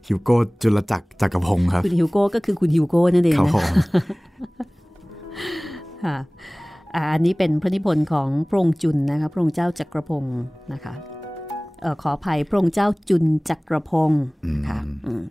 ฮิวโก้จุลจักรจักรพงษ์ครับ คุณฮิวโก้ก็คือคุณฮิวโก้นั่นเองครับนะผมค่ะอ่าอันนี้เป็นพระนิพนธ์ของพระองค์จุลนะคะพระองค์เจ้าจักรพงษ์นะคะเออขออภัยพระองค์เจ้าจุลจักรพงษ์อืมค่ะอืม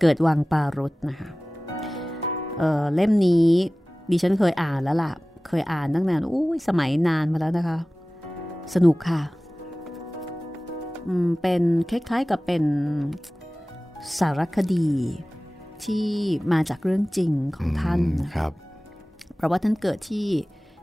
เกิดวังปารุสก์นะคะเออเล่มนี้ดิฉันเคยอ่านแล้วล่ะ เคยอ่านตั้งนานอุ้ยสมัยนานมาแล้วนะคะ สนุกค่ะอืมเป็นคล้ายๆกับเป็นสารคดีที่มาจากเรื่องจริงของท่านนะครับ เพราะว่าท่านเกิดที่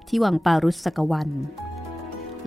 ที่วังปารุสกวัน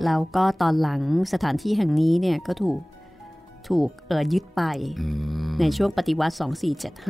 แล้วก็ตอนหลังสถานที่แห่งนี้เนี่ยก็ถูกถูกเอ่อยึดไปอืมในช่วงปฏิวัติ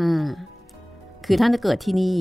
2475 คือท่านจะเกิดที่นี่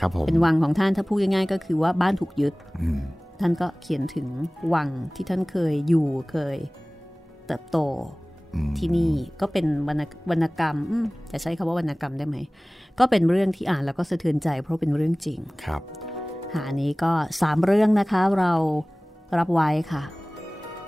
ครับผมเป็นวังของท่านถ้าพูดง่ายๆก็คือว่าบ้านถูกยึดอืม ท่านก็เขียนถึงวังที่ท่านเคยอยู่เคยเติบโตอืมที่นี่ก็เป็นวรรณวรรณกรรมอืมจะใช้คำว่าวรรณกรรมได้ไหม ก็เป็นเรื่องที่อ่านแล้วก็สะเทือนใจ เพราะเป็นเรื่องจริงครับหานี้ก็สามเรื่องนะคะเรารับไว้ค่ะ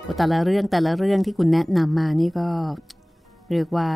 โอ้แต่ละเรื่องแต่ละเรื่องที่คุณแนะนำมานี่ก็เรียกว่า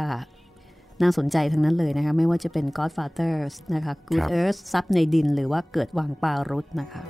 น่าสนใจทั้งนั้นเลยนะคะ ไม่ว่าจะเป็น Godfathers นะคะ Good ครับ Earth ซับในดิน หรือว่าเกิดวังปารุษนะคะ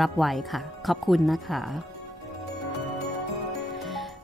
รับไว้ค่ะ ขอบคุณนะคะ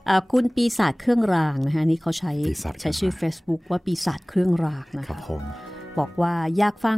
อ่าคุณปีศาจเครื่องรางนะคะนี่เขาใช้ปีศาจเครื่องรางใช้ชื่อ Facebook ว่าปีศาจเครื่องรางนะครัคะบผมบอกว่าอยากฟัง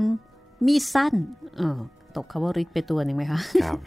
มีดสั้นเออตกคำว่าริดไปตัวหนึ่งไหมคะครับ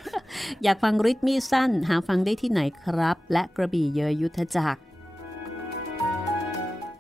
อยากฟังริดมีดสั้น หาฟังได้ที่ไหนครับ และกระบี่เยอยุทธจักร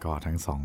ก็ทั้งสอง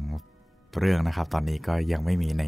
เรื่องนะครับ ตอนนี้ก็ยังไม่มีใน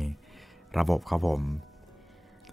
ระบบครับผม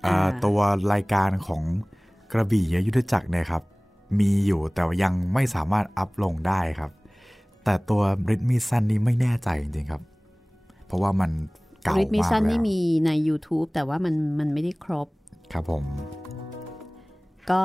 อ่าตัวรายการของ กระบี่ยุทธจักรเนี่ยครับ มีอยู่แต่ว่ายังไม่สามารถอัพลงได้ครับ แต่ตัวริทมิสันนี่ไม่แน่ใจจริงๆครับ เพราะว่ามันเก่าริทมิมากสันแล้นี่วมีใน YouTube แต่ว่ามันมันไม่ได้ครบ ครับผม ก็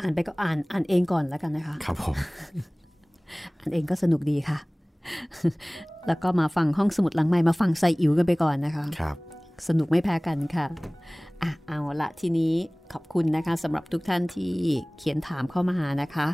อ่านไปก็อ่านอ่านเองก่อนแล้วกันนะคะ ครับผม อ่านเองก็สนุกดีค่ะ แล้วก็มาฟังห้องสมุดหลังใหม่มาฟังไซอิ๋วกันไปก่อนนะคะ ครับ สนุกไม่แพ้กันค่ะ อะเอาละทีนี้ขอบคุณนะคะสำหรับทุกท่านที่เขียนถามเข้ามาหานะคะ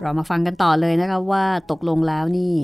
เรามาฟังกันต่อเลยนะคะว่าตกลงแล้วนี่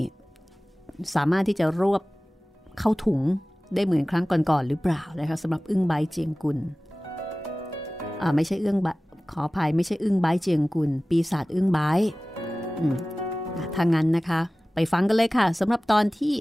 สามารถที่จะรวบเข้าถุงได้เหมือนครั้งก่อนๆหรือเปล่านะคะสำหรับอึ้งไบเจียงกุลอ่าไม่ใช่อื้งบขออภัยไม่ใช่อึ้งไบเจียงกุลปีศาจอึ้งไบอืมถ้างั้นนะคะ ไปฟังกันเลยค่ะสำหรับตอนที่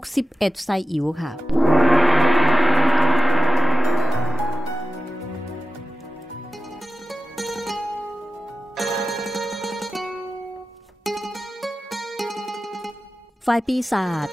61ไซอิ๋วค่ะ ฝ่ายปีศาจ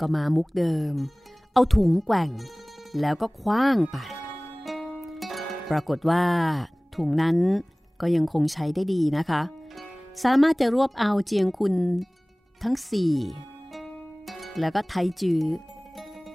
ก็มามุกเดิม เอาถุงแกว่ง แล้วก็คว้างไป ปรากฏว่า ถุงนั้นก็ยังคงใช้ได้ดีนะคะ สามารถจะรวบเอาเจียงคุณทั้งสี่แล้วก็ไทจือ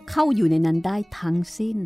เข้าอยู่ในนั้นได้ทั้งสิ้น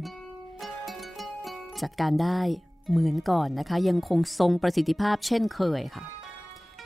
จัดการได้เหมือนก่อนนะคะ ยังคงทรงประสิทธิภาพเช่นเคยค่ะ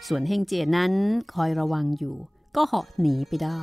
ส่วนเฮงเจียนั้นคอยระวังอยู่ ก็เหาะหนีไปได้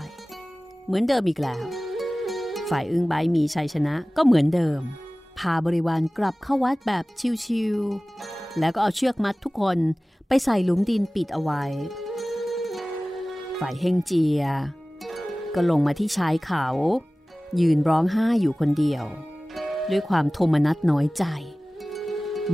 เหมือนเดิมอีกแล้ว ฝ่ายอึ้งใบมีชัยชนะก็เหมือนเดิม พาบริวารกลับเข้าวัดแบบชิวๆแล้วก็เอาเชือกมัดทุกคนไปใส่หลุมดินปิดเอาไว้ ฝ่ายเฮงเจีย ก็ลงมาที่ชายเขา ยืนร้องไห้อยู่คนเดียว ด้วยความโทมนัสน้อยใจ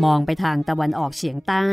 มองไปทางตะวันออกเฉียงใต้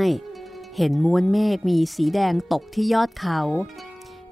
เห็นมวลเมฆมีสีแดงตกที่ยอดเขา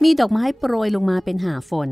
มีดอกไม้โปรยลงมาเป็นหาฝน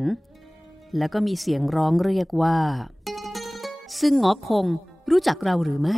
แล้วก็มีเสียงร้องเรียกว่า ซึ่งงอคงรู้จักเราหรือไม่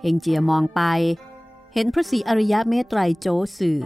เฮงเจียมองไป เห็นพระศรีอริยะเมตไตรโจสื่อ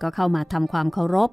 ก็เข้ามาทำความเคารพ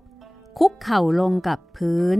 คุกเข่าลงกับพื้น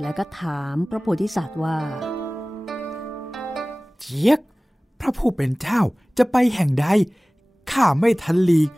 แล้วก็ถามพระโพธิสัตว์ว่า เจียก พระผู้เป็นเจ้าจะไปแห่งใดข้าไม่ทันหลีก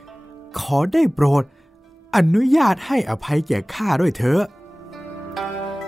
ขอได้โปรด อนุญาตให้อภัยแก่ข้าด้วยเถอะ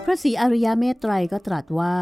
พระศรีอริยเมตไตรก็ตรัสว่า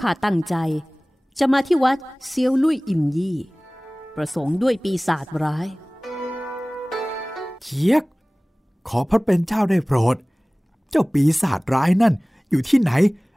ข้าตั้งใจจะมาที่วัดเซียวลุยอิมยี่ ประสงค์ด้วยปีศาจร้ายเจียก ขอพระเป็นเจ้าได้โปรด เจ้าปีศาจร้ายนั่น อยู่ที่ไหน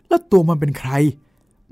แล้วตัวมันเป็นใคร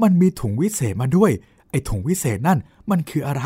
มันมีถุงวิเศษมาด้วย ไอ้ถุงวิเศษนั่นมันคืออะไร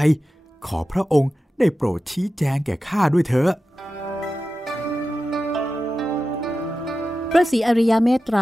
ขอพระองค์ได้โปรดชี้แจงแก่ข้าด้วยเถอะพระศรีอริยเมตไตร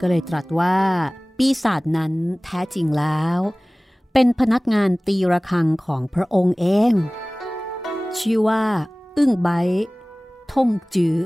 ก็เลยตรัสว่า ปีศาจนั้นแท้จริงแล้ว เป็นพนักงานตีระฆังของพระองค์เอง ชื่อว่า อึ้งไบท่งจื้อ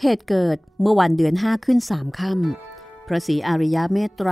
เหตุเกิดเมื่อวันเดือนห้าขึ้นสามค่ำพระศรีอริยเมตไตร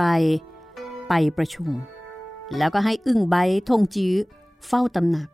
ไปประชุม แล้วก็ให้อึ้งไบท่งจื้อ เฝ้าตำหนัก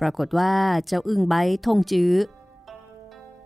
ปรากฏว่าเจ้าอึ้งไบทงจื้อ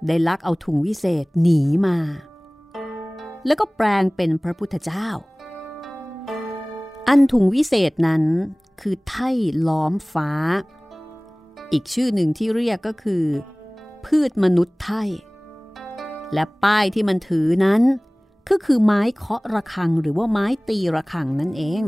ได้ลักเอาถุงวิเศษหนีมา แล้วก็แปลงเป็นพระพุทธเจ้า อันถุงวิเศษนั้นคือไถ่ล้อมฟ้า อีกชื่อหนึ่งที่เรียกก็คือ พืชมนุษย์ไถ่และป้ายที่มันถือนั้นก็คือไม้เคาะระฆังหรือว่าไม้ตีระฆังนั่นเอง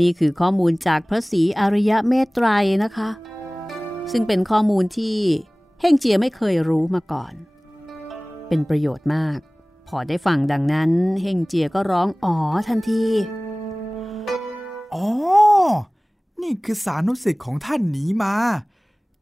นี่คือข้อมูลจากพระศรีอริยเมตไตรนะคะ ซึ่งเป็นข้อมูลที่เฮงเจียไม่เคยรู้มาก่อน เป็นประโยชน์มาก พอได้ฟังดังนั้น เฮงเจียก็ร้องอ๋อทันที อ๋อ นี่คือสานุสิทธิ์ของท่านหนีมา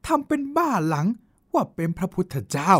ทำเป็นบ้าหลังว่าเป็นพระพุทธเจ้า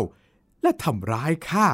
และทำร้ายข้า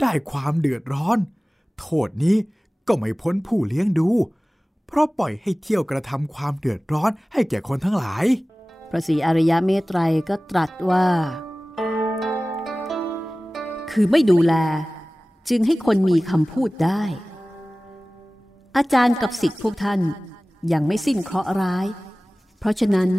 ได้ความเดือดร้อน โทษนี้ก็ไม่พ้นผู้เลี้ยงดู เพราะปล่อยให้เที่ยวกระทำความเดือดร้อนให้แก่คนทั้งหลาย พระศรีอริยเมตไตรก็ตรัสว่า คือไม่ดูแล จึงให้คนมีคำพูดได้ อาจารย์กับสิทธิพวกท่านยังไม่สิ้นเคราะห์ร้าย เพราะฉะนั้น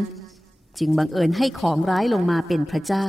จึงบังเอิญให้ของร้ายลงมาเป็นพระเจ้า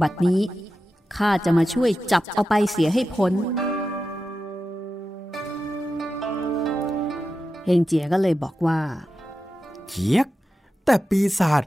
บัดนี้ข้าจะมาช่วยจับเอาไปเสียให้พ้น เฮงเจียก็เลยบอกว่าเจียก แต่ปีศาจ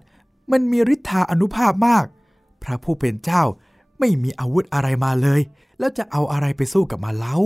มันมีฤทธาอนุภาพมาก พระผู้เป็นเจ้าไม่มีอาวุธอะไรมาเลย แล้วจะเอาอะไรไปสู้กับมันเล่า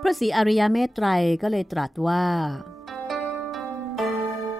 พระศรีอริยเมตไตรก็เลยตรัสว่า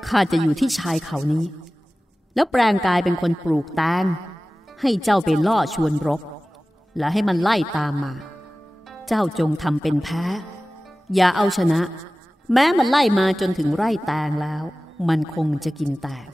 ข้าจะอยู่ที่ชายเขานี้ แล้วแปลงกายเป็นคนปลูกแตงให้เจ้าไปล่อชวนรบ และให้มันไล่ตามมา เจ้าจงทำเป็นแพ้ อย่าเอาชนะ แม้มันไล่มาจนถึงไร่แตงแล้ว มันคงจะกินแตง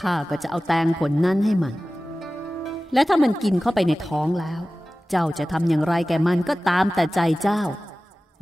ข้าก็จะเอาแตงผลนั้นให้มัน และถ้ามันกินเข้าไปในท้องแล้ว เจ้าจะทำอย่างไรแกมันก็ตามแต่ใจเจ้า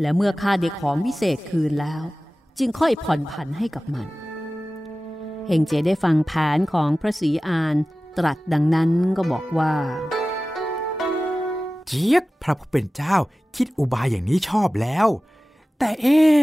และเมื่อข้าเด็กของวิเศษคืนแล้ว จึงค่อยผ่อนผันให้กับมันเฮงเจได้ฟังแผนของพระศรีอานตรัสดังนั้นก็บอกว่า เจี๊ยกพระผู้เป็นเจ้าคิดอุบายอย่างนี้ชอบแล้ว แต่เอะ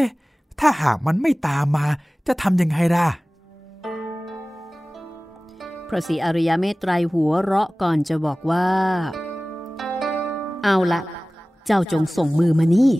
ถ้าหากมันไม่ตามมาจะทำยังไงล่ะ พระศรีอริยเมตไตรหัวเราะก่อนจะบอกว่า เอาละ เจ้าจงส่งมือมานี่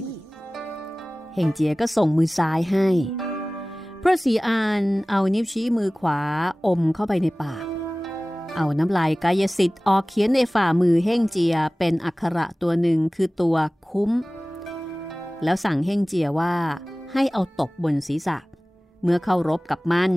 เฮงเจียก็ส่งมือซ้ายให้ พระศรีอานเอานิ้วชี้มือขวาอมเข้าไปในปาก เอาน้ำลายกายสิทธิ์ออกเขียนในฝ่ามือเฮงเจียเป็นอักขระตัวหนึ่งคือตัวคุ้ม แล้วสั่งเฮงเจียว่า ให้เอาตบบนศีรษะ เมื่อเข้ารบกับมัน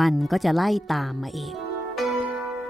มันก็จะไล่ตามมาเอง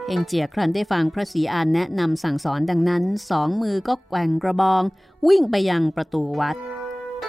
เฮงเจียครันได้ฟังพระศรีอานแนะนำสั่งสอนดังนั้นสองมือก็แกว่งกระบอง วิ่งไปยังประตูวัด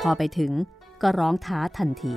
พอไปถึงก็ร้องท้าทันที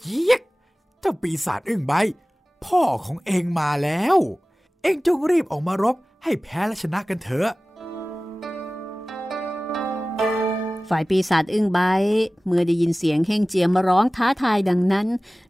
เจี๊ยกเจ้าปีศาจอึ้งใบ พ่อของเองมาแล้ว เองจงรีบออกมารบให้แพ้และชนะกันเถอะ ฝ่ายปีศาจอึ้งใบเมื่อได้ยินเสียงเฮงเจียมาร้องท้าทายดังนั้น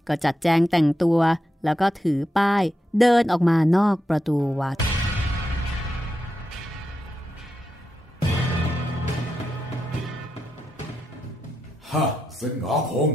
ก็จัดแจงแต่งตัว แล้วก็ถือป้ายเดินออกมานอกประตูวัด ฮะสิงหอคง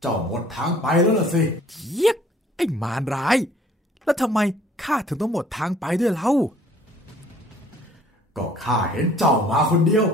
เจ้าหมดทางไปแล้วล่ะสิเจี๊ยกไอ้มารร้าย แล้วทำไมข้าถึงต้องหมดทางไปด้วยเล่าก็ข้าเห็นเจ้ามาคนเดียว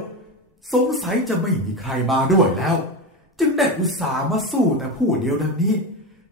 สงสัยจะไม่มีใครมาด้วยแล้ว จึงได้อุตส่าห์มาสู้แต่ผู้เดียวดังนี้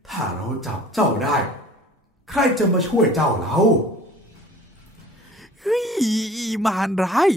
ถ้าเราจับเจ้าได้ ใครจะมาช่วยเจ้าเราเฮ้ยมารร้าย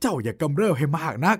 เจ้าอย่ากำเริบให้มากนัก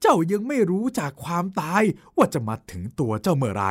เจ้ายังไม่รู้จากความตายว่าจะมาถึงตัวเจ้าเมื่อไร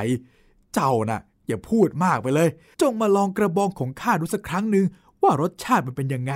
เจ้าน่ะ อย่าพูดมากไปเลย จงมาลองกระบองของข้าดูสักครั้งหนึ่งว่ารสชาติมันเป็นยังไง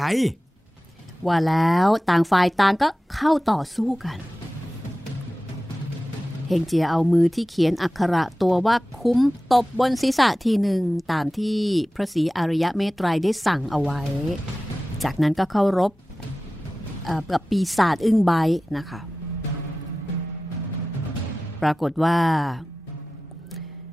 ว่าแล้วต่างฝ่ายต่างก็เข้าต่อสู้กัน เฮงเจียเอามือที่เขียนอักขระตัวว่าคุ้มตบบนศีรษะทีหนึ่งตามที่พระศรีอริยะเมตไตรได้สั่งเอาไว้ จากนั้นก็เข้ารบกับปีศาจอึ้งไบนะคะ ปรากฏว่า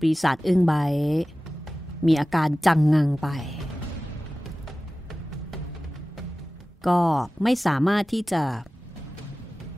ปีศาจอึ้งไบมีอาการจังงังไป ก็ไม่สามารถที่จะ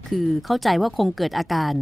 คือเข้าใจว่าคงเกิดอาการ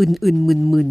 อื่นๆมึน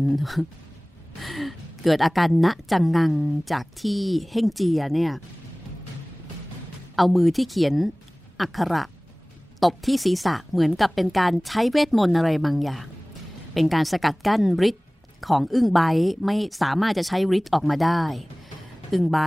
ๆ เกิดอาการณจังงังจากที่เฮ่งเจียเนี่ย เอามือที่เขียนอักขระตบที่ศีรษะเหมือนกับเป็นการใช้เวทมนต์อะไรบางอย่าง เป็นการสกัดกั้นฤทธิ์ของอึ้งไบไม่สามารถจะใช้ฤทธิ์ออกมาได้ อึ้งไบ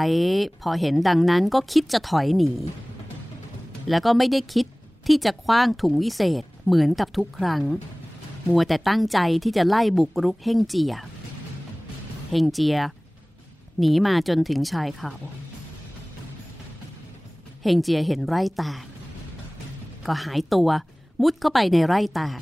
พอเห็นดังนั้นก็คิดจะถอยหนี แล้วก็ไม่ได้คิดที่จะคว้างถุงวิเศษเหมือนกับทุกครั้ง มัวแต่ตั้งใจที่จะไล่บุกรุกเฮงเจีย เฮงเจีย หนีมาจนถึงชายเขา เฮงเจียเห็นไร่แตกก็หายตัวมุดเข้าไปในไร่แตก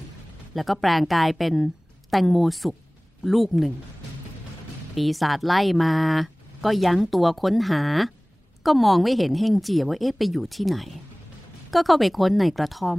แล้วก็แปลงกายเป็นแตงโมสุกลูกหนึ่ง ปีศาจไล่มา ก็ยั้งตัวค้นหา ก็มองไม่เห็นเฮงเจียว่าเอ๊ะไปอยู่ที่ไหน ก็เข้าไปค้นในกระท่อม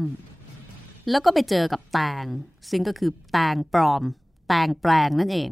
แล้วก็ไปเจอกับแตง ซึ่งก็คือแตงปลอม แตงแปลงนั่นเอง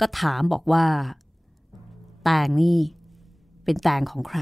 ก็ถามบอกว่า แตงนี่เป็นแตงของใคร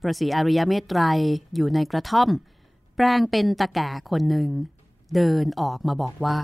พระศรีอริยเมตไตรยอยู่ในกระท่อม แปลงเป็นตาแก่คนหนึ่ง เดินออกมาบอกว่า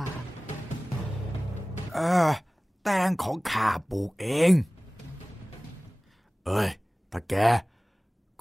เออแตงของข้าปลูกเอง เอ้ยตาแก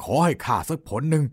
ขอให้ข้าสักผลหนึ่ง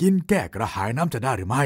กินแก้กระหายน้ำจะได้หรือไม่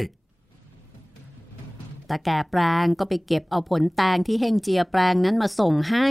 ตาแก่แปลงก็ไปเก็บเอาผลแตงที่เฮงเจียแปลงนั้นมาส่งให้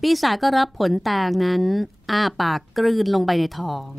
ปีศาจก็รับผลแตงนั้น อ้าปากกลืนลงไปในท้อง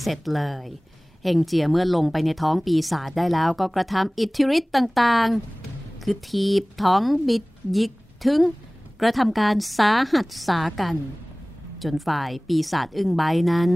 เสร็จเลยเฮงเจียเมื่อลงไปในท้องปีศาจได้แล้วก็กระทำอิทธิฤทธิ์ต่างๆ คือทีบท้องบิดยิกถึง กระทำการสาหัสสากัน จนฝ่ายปีศาจอึ้งใบนั้น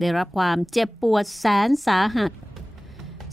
ได้รับความเจ็บปวดแสนสาหัส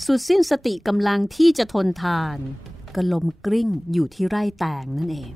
สุดสิ้นสติกำลังที่จะทนทานก็ลมกลิ้งอยู่ที่ไร่แตงนั่นเอง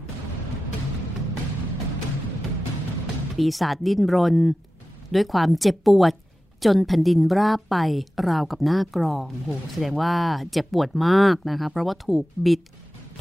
ปีศาจดิ้นรน ด้วยความเจ็บปวดจนแผ่นดินราบไปราวกับหน้ากรองโหแสดงว่าเจ็บปวดมากนะคะ เพราะว่าถูกบิด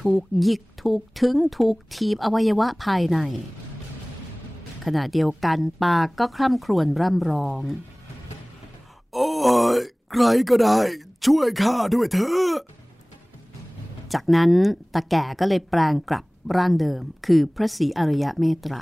ถูกยิก ถูกถึง ถูกทีบอวัยวะภายใน ขณะเดียวกันปากก็คร่ำครวญร่ำร้อง โอ้ยใครก็ได้ ช่วยข้าด้วยเถอะ จากนั้นตาแก่ก็เลยแปลงกลับร่างเดิม คือพระศรีอริยะเมตไตร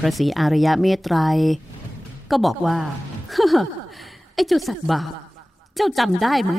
พระศรีอริยะเมตไตรก็บอกว่าไอ้เจ้าสัตว์บาป เจ้าจำได้ไหม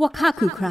ว่าข้าคือใคร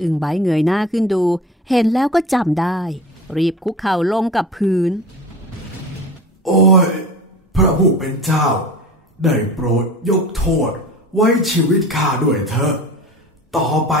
อึ่งใบเงยหน้าขึ้นดู เห็นแล้วก็จำได้ รีบคุกเข่าลงกับพื้น โอ้ย พระผู้เป็นเจ้า ได้โปรดยกโทษไว้ชีวิตข้าด้วยเถอะ ต่อไป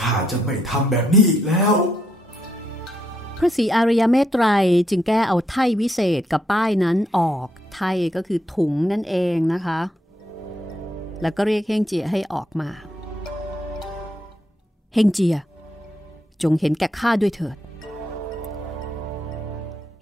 ข้าจะไม่ทำแบบนี้อีกแล้วพระศรีอริยเมตไตรจึงแก้เอาไถ่วิเศษกับป้ายนั้นออกไถ่ก็คือถุงนั่นเองนะคะ แล้วก็เรียกเฮงเจียให้ออกมา เฮงเจีย จงเห็นแก่ข้าด้วยเถิด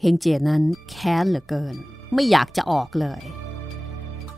เฮงเจียนั้นแค้นเหลือเกิน ไม่อยากจะออกเลย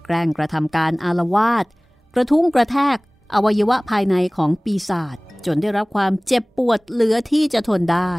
แกล้งกระทำการอารวาสกระทุ้งกระแทกอวัยวะภายในของปีศาจจนได้รับความเจ็บปวดเหลือที่จะทนได้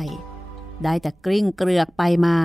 ได้แต่กลิ้งเกลือกไปมา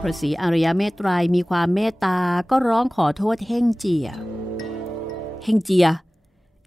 พระศรีอริยเมตไตรมีความเมตตาก็ร้องขอโทษเฮงเจีย เฮงเจีย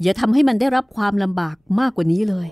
อย่าทำให้มันได้รับความลำบากมากกว่านี้เลย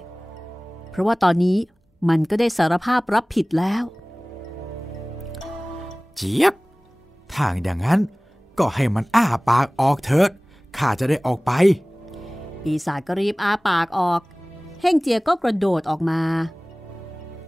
เพราะว่าตอนนี้มันก็ได้สารภาพรับผิดแล้ว เจี๊ยบทางอย่างนั้นก็ให้มันอ้าปากออกเถิดข้าจะได้ออกไป ปีศาจก็รีบอ้าปากออก เฮงเจียก็กระโดดออกมา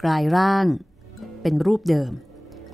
กลายร่างเป็นรูปเดิม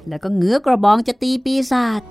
แล้วก็เงื้อกระบองจะตีปีศาจ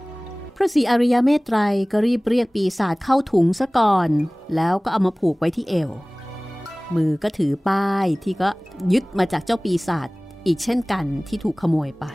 พระศรีอริยเมตไตรก็รีบเรียกปีศาจเข้าถุงซะก่อน แล้วก็เอามาผูกไว้ที่เอว มือก็ถือป้ายที่ก็ยึดมาจากเจ้าปีศาจอีกเช่นกันที่ถูกขโมยไป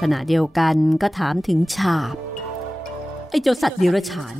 ขณะเดียวกันก็ถามถึงฉาบ ไอ้เจ้าสัตว์เดรัจฉาน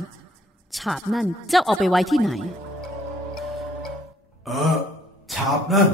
ฉาบนั่นเจ้าเอาไปไว้ที่ไหน เออ ฉาบนั่น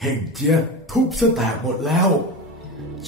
เห่งเจียทุบซะแตกหมดแล้ว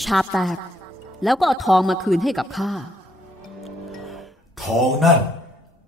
ฉาบแตก แล้วก็เอาทองมาคืนให้กับข้า ทองนั่น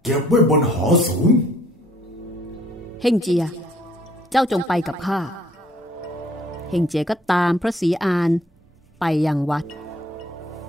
เก็บไว้บนหอสูง เฮงเจีย เจ้าจงไปกับข้า เฮงเจียก็ตามพระศรีอาน ไปยังวัด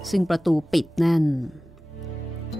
ซึ่งประตูปิดแน่น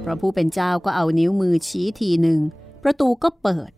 พระผู้เป็นเจ้าก็เอานิ้วมือชี้ทีหนึ่ง ประตูก็เปิด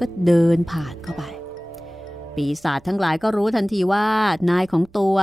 ก็เดินผ่านเข้าไป ปีศาจทั้งหลายก็รู้ทันทีว่านายของตัว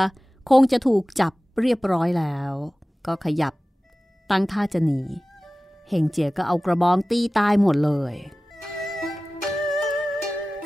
คงจะถูกจับเรียบร้อยแล้ว ก็ขยับตั้งท่าจะหนีเฮงเจียก็เอากระบองตีตายหมดเลย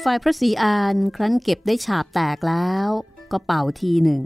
ฝ่ายพระศรีอานครั้นเก็บได้ฉาบแตกแล้ว ก็เป่าทีหนึ่ง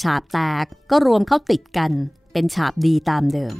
ฉาบแตกก็รวมเข้าติดกันเป็นฉาบดีตามเดิม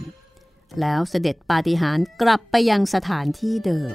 แล้วเสด็จปาฏิหาริย์กลับไปยังสถานที่เดิม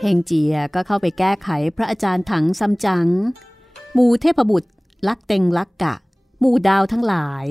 เฮงเจียก็เข้าไปแก้ไขพระอาจารย์ถังซัมจังหมู่เทพบุตร ลักเต็งลักกะ หมู่ดาวทั้งหลาย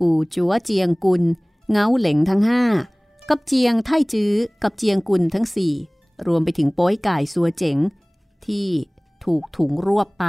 กูจัวเจียงกุล เงาเหล่งทั้งห้ากับเจียงไทจื้อกับเจียงกุลทั้งสี่รวมไปถึงโป้ยก่ายซัวเจ๋ง ที่ถูกถุงรวบไป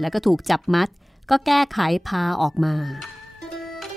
แล้วก็ถูกจับมัด ก็แก้ไขพาออกมา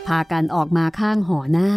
พากันออกมาข้างหอหน้า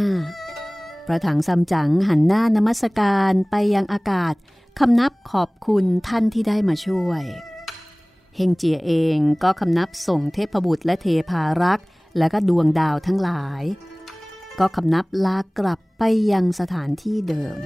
พระถังซัมจั๋งหันหน้านมัสการไปยังอากาศคำนับขอบคุณท่านที่ได้มาช่วย เฮงเจียเองก็คำนับส่งเทพบุตรและเทพารักษ์ และก็ดวงดาวทั้งหลาย ก็คำนับลากลับไปยังสถานที่เดิม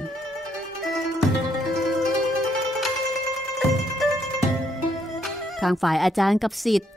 ทางฝ่ายอาจารย์กับสิทธิ์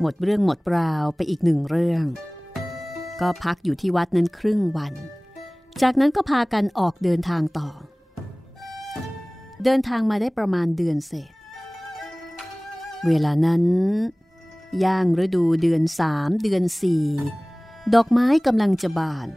หมดเรื่องหมดราวไปอีกหนึ่งเรื่อง ก็พักอยู่ที่วัดนั้นครึ่งวัน จากนั้นก็พากันออกเดินทางต่อ เดินทางมาได้ประมาณเดือนเศษ เวลานั้น ย่างฤดูเดือนสามเดือนสี่ดอกไม้กำลังจะบาน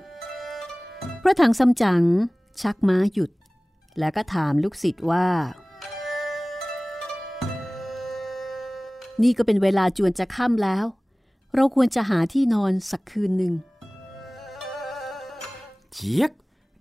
พระถังซัมจั๋งชักม้าหยุด แล้วก็ถามลูกศิษย์ว่า นี่ก็เป็นเวลาจวนจะค่ำแล้ว เราควรจะหาที่นอนสักคืนหนึ่งเจี๊ยก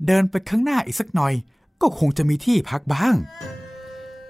เดินไปข้างหน้าอีกสักหน่อย ก็คงจะมีที่พักบ้าง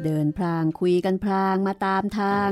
เดินพลางคุยกันพลางมาตามทาง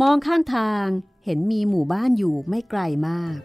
มองข้างทางเห็นมีหมู่บ้านอยู่ไม่ไกลมาก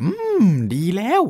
อืม ดีแล้ว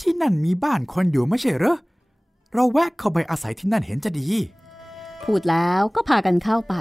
ที่นั่นมีบ้านคนอยู่ไม่ใช่เหรอ เราแวะเข้าไปอาศัยที่นั่นเห็นจะดี พูดแล้วก็พากันเข้าไป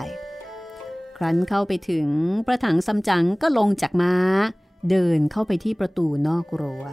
ครั้นเข้าไปถึงพระถังซัมจั๋งก็ลงจากม้า เดินเข้าไปที่ประตูนอกรัว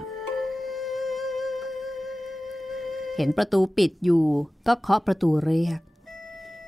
เห็นประตูปิดอยู่ก็เคาะประตูเรียก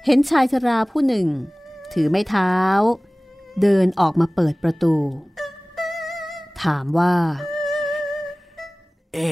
เห็นชายชราผู้หนึ่ง ถือไม้เท้า เดินออกมาเปิดประตู ถามว่า เอ๊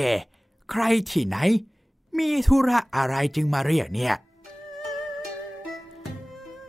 ใครที่ไหน มีธุระอะไรจึงมาเรียกเนี่ย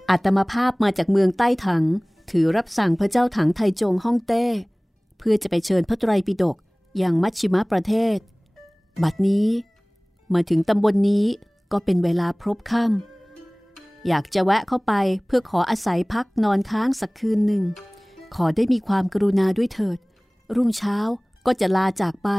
อัตมาภาพมาจากเมืองใต้ถัง ถือรับสั่งพระเจ้าถังไทจงฮ่องเต้ เพื่อจะไปเชิญพระไตรปิฎกอย่างมัชชิมะประเทศ บัดนี้ มาถึงตำบลนนี้ก็เป็นเวลาพรบค่ำอยากจะแวะเข้าไปเพื่อขออาศัยพักนอนค้างสักคืนหนึ่ง ขอได้มีความกรุณาด้วยเถิด รุ่งเช้าก็จะลาจากไป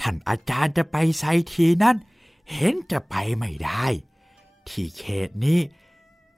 ท่านอาจารย์จะไปไซทีนั้น เห็นจะไปไม่ได้ ที่เขตนี้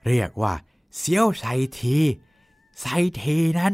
เรียกว่าเซียวไซทีไซทีนั้น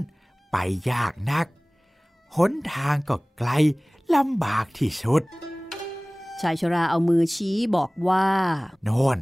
ไปยากนัก หนทางก็ไกลลำบากที่สุด ชายชราเอามือชี้บอกว่า โน่น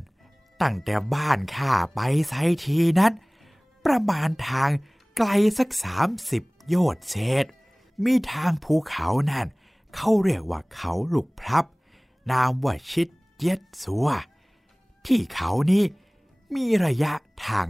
ตั้งแต่บ้านข้าไปไซทีนั้น ประมาณทางไกลสักสามสิบโยชน์เศษ มีทางภูเขานั่น เขาเรียกว่าเขาลูกพลับ นามว่าชิดเย็ดสัว ที่เขานี้มีระยะทาง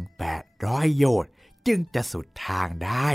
800 โยชน์จึงจะสุดทางได้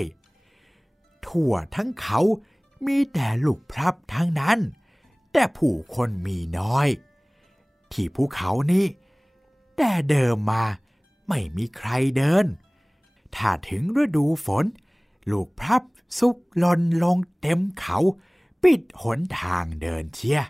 ทั่วทั้งเขามีแต่ลูกพลับทั้งนั้น แต่ผู้คนมีน้อย ที่ภูเขานี้ แต่เดิมมาไม่มีใครเดิน ถ้าถึงฤดูฝน ลูกพลับซุกหลนลงเต็มเขา ปิดหนทางเดินเชีย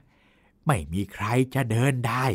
ไม่มีใครจะเดินได้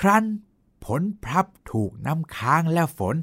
ครั้นผลพลับถูกน้ำค้างและฝน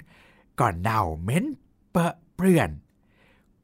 ก็เน่าเหม็นเปอะเปื้อน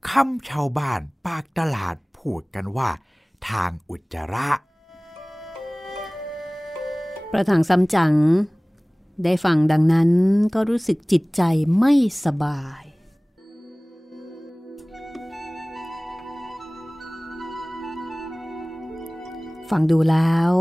คำชาวบ้านปากตลาดพูดกันว่า ทางอุจจาระ ประถังซัมจั๋งได้ฟังดังนั้นก็รู้สึกจิตใจไม่สบาย ฟังดูแล้ว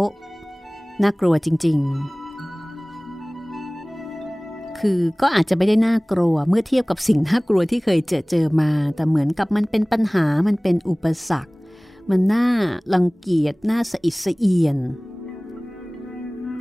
น่ากลัวจริง ๆ คือก็อาจจะไม่ได้น่ากลัวเมื่อเทียบกับสิ่งน่ากลัวที่เคยเจอเจอมา แต่เหมือนกับมันเป็นปัญหามันเป็นอุปสรรค มันน่ารังเกียจน่าสะอิดสะเอียน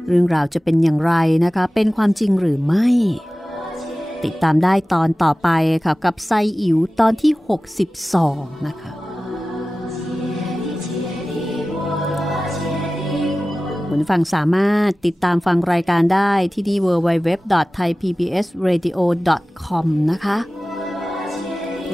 เรื่องราวจะเป็นอย่างไรนะคะ เป็นความจริงหรือไม่ ติดตามได้ตอนต่อไปค่ะกับไซอิ๋วตอนที่ 62 นะคะ คุณฟังสามารถติดตามฟังรายการได้ที่นี่ www.thaipbsradio.com นะคะ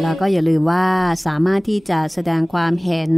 แล้วก็อย่าลืมว่าสามารถที่จะแสดงความเห็น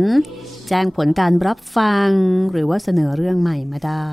แจ้งผลการรับฟัง หรือว่าเสนอเรื่องใหม่มาได้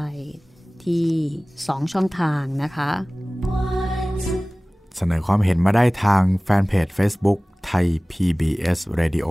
ที่ 2 ช่องทางนะคะ เสนอความเห็นมาได้ทางแฟนเพจ Facebook ไทย PBS Radio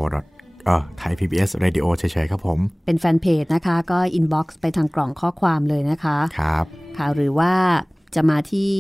เออไทย PBS Radio เฉยๆครับผม เป็นแฟนเพจนะคะ ก็อินบ็อกซ์ไปทางกล่องข้อความเลยนะคะ ครับ ค่ะหรือว่าจะมาที่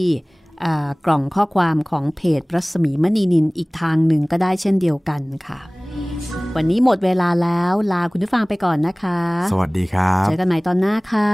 อ่ากล่องข้อความของเพจรัศมีมณีนินอีกทางหนึ่งก็ได้เช่นเดียวกันค่ะ วันนี้หมดเวลาแล้วลาคุณผู้ฟังไปก่อนนะคะ สวัสดีครับ เจอกันใหม่ตอนหน้าค่ะ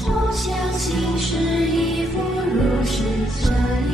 就相信是一幅如是这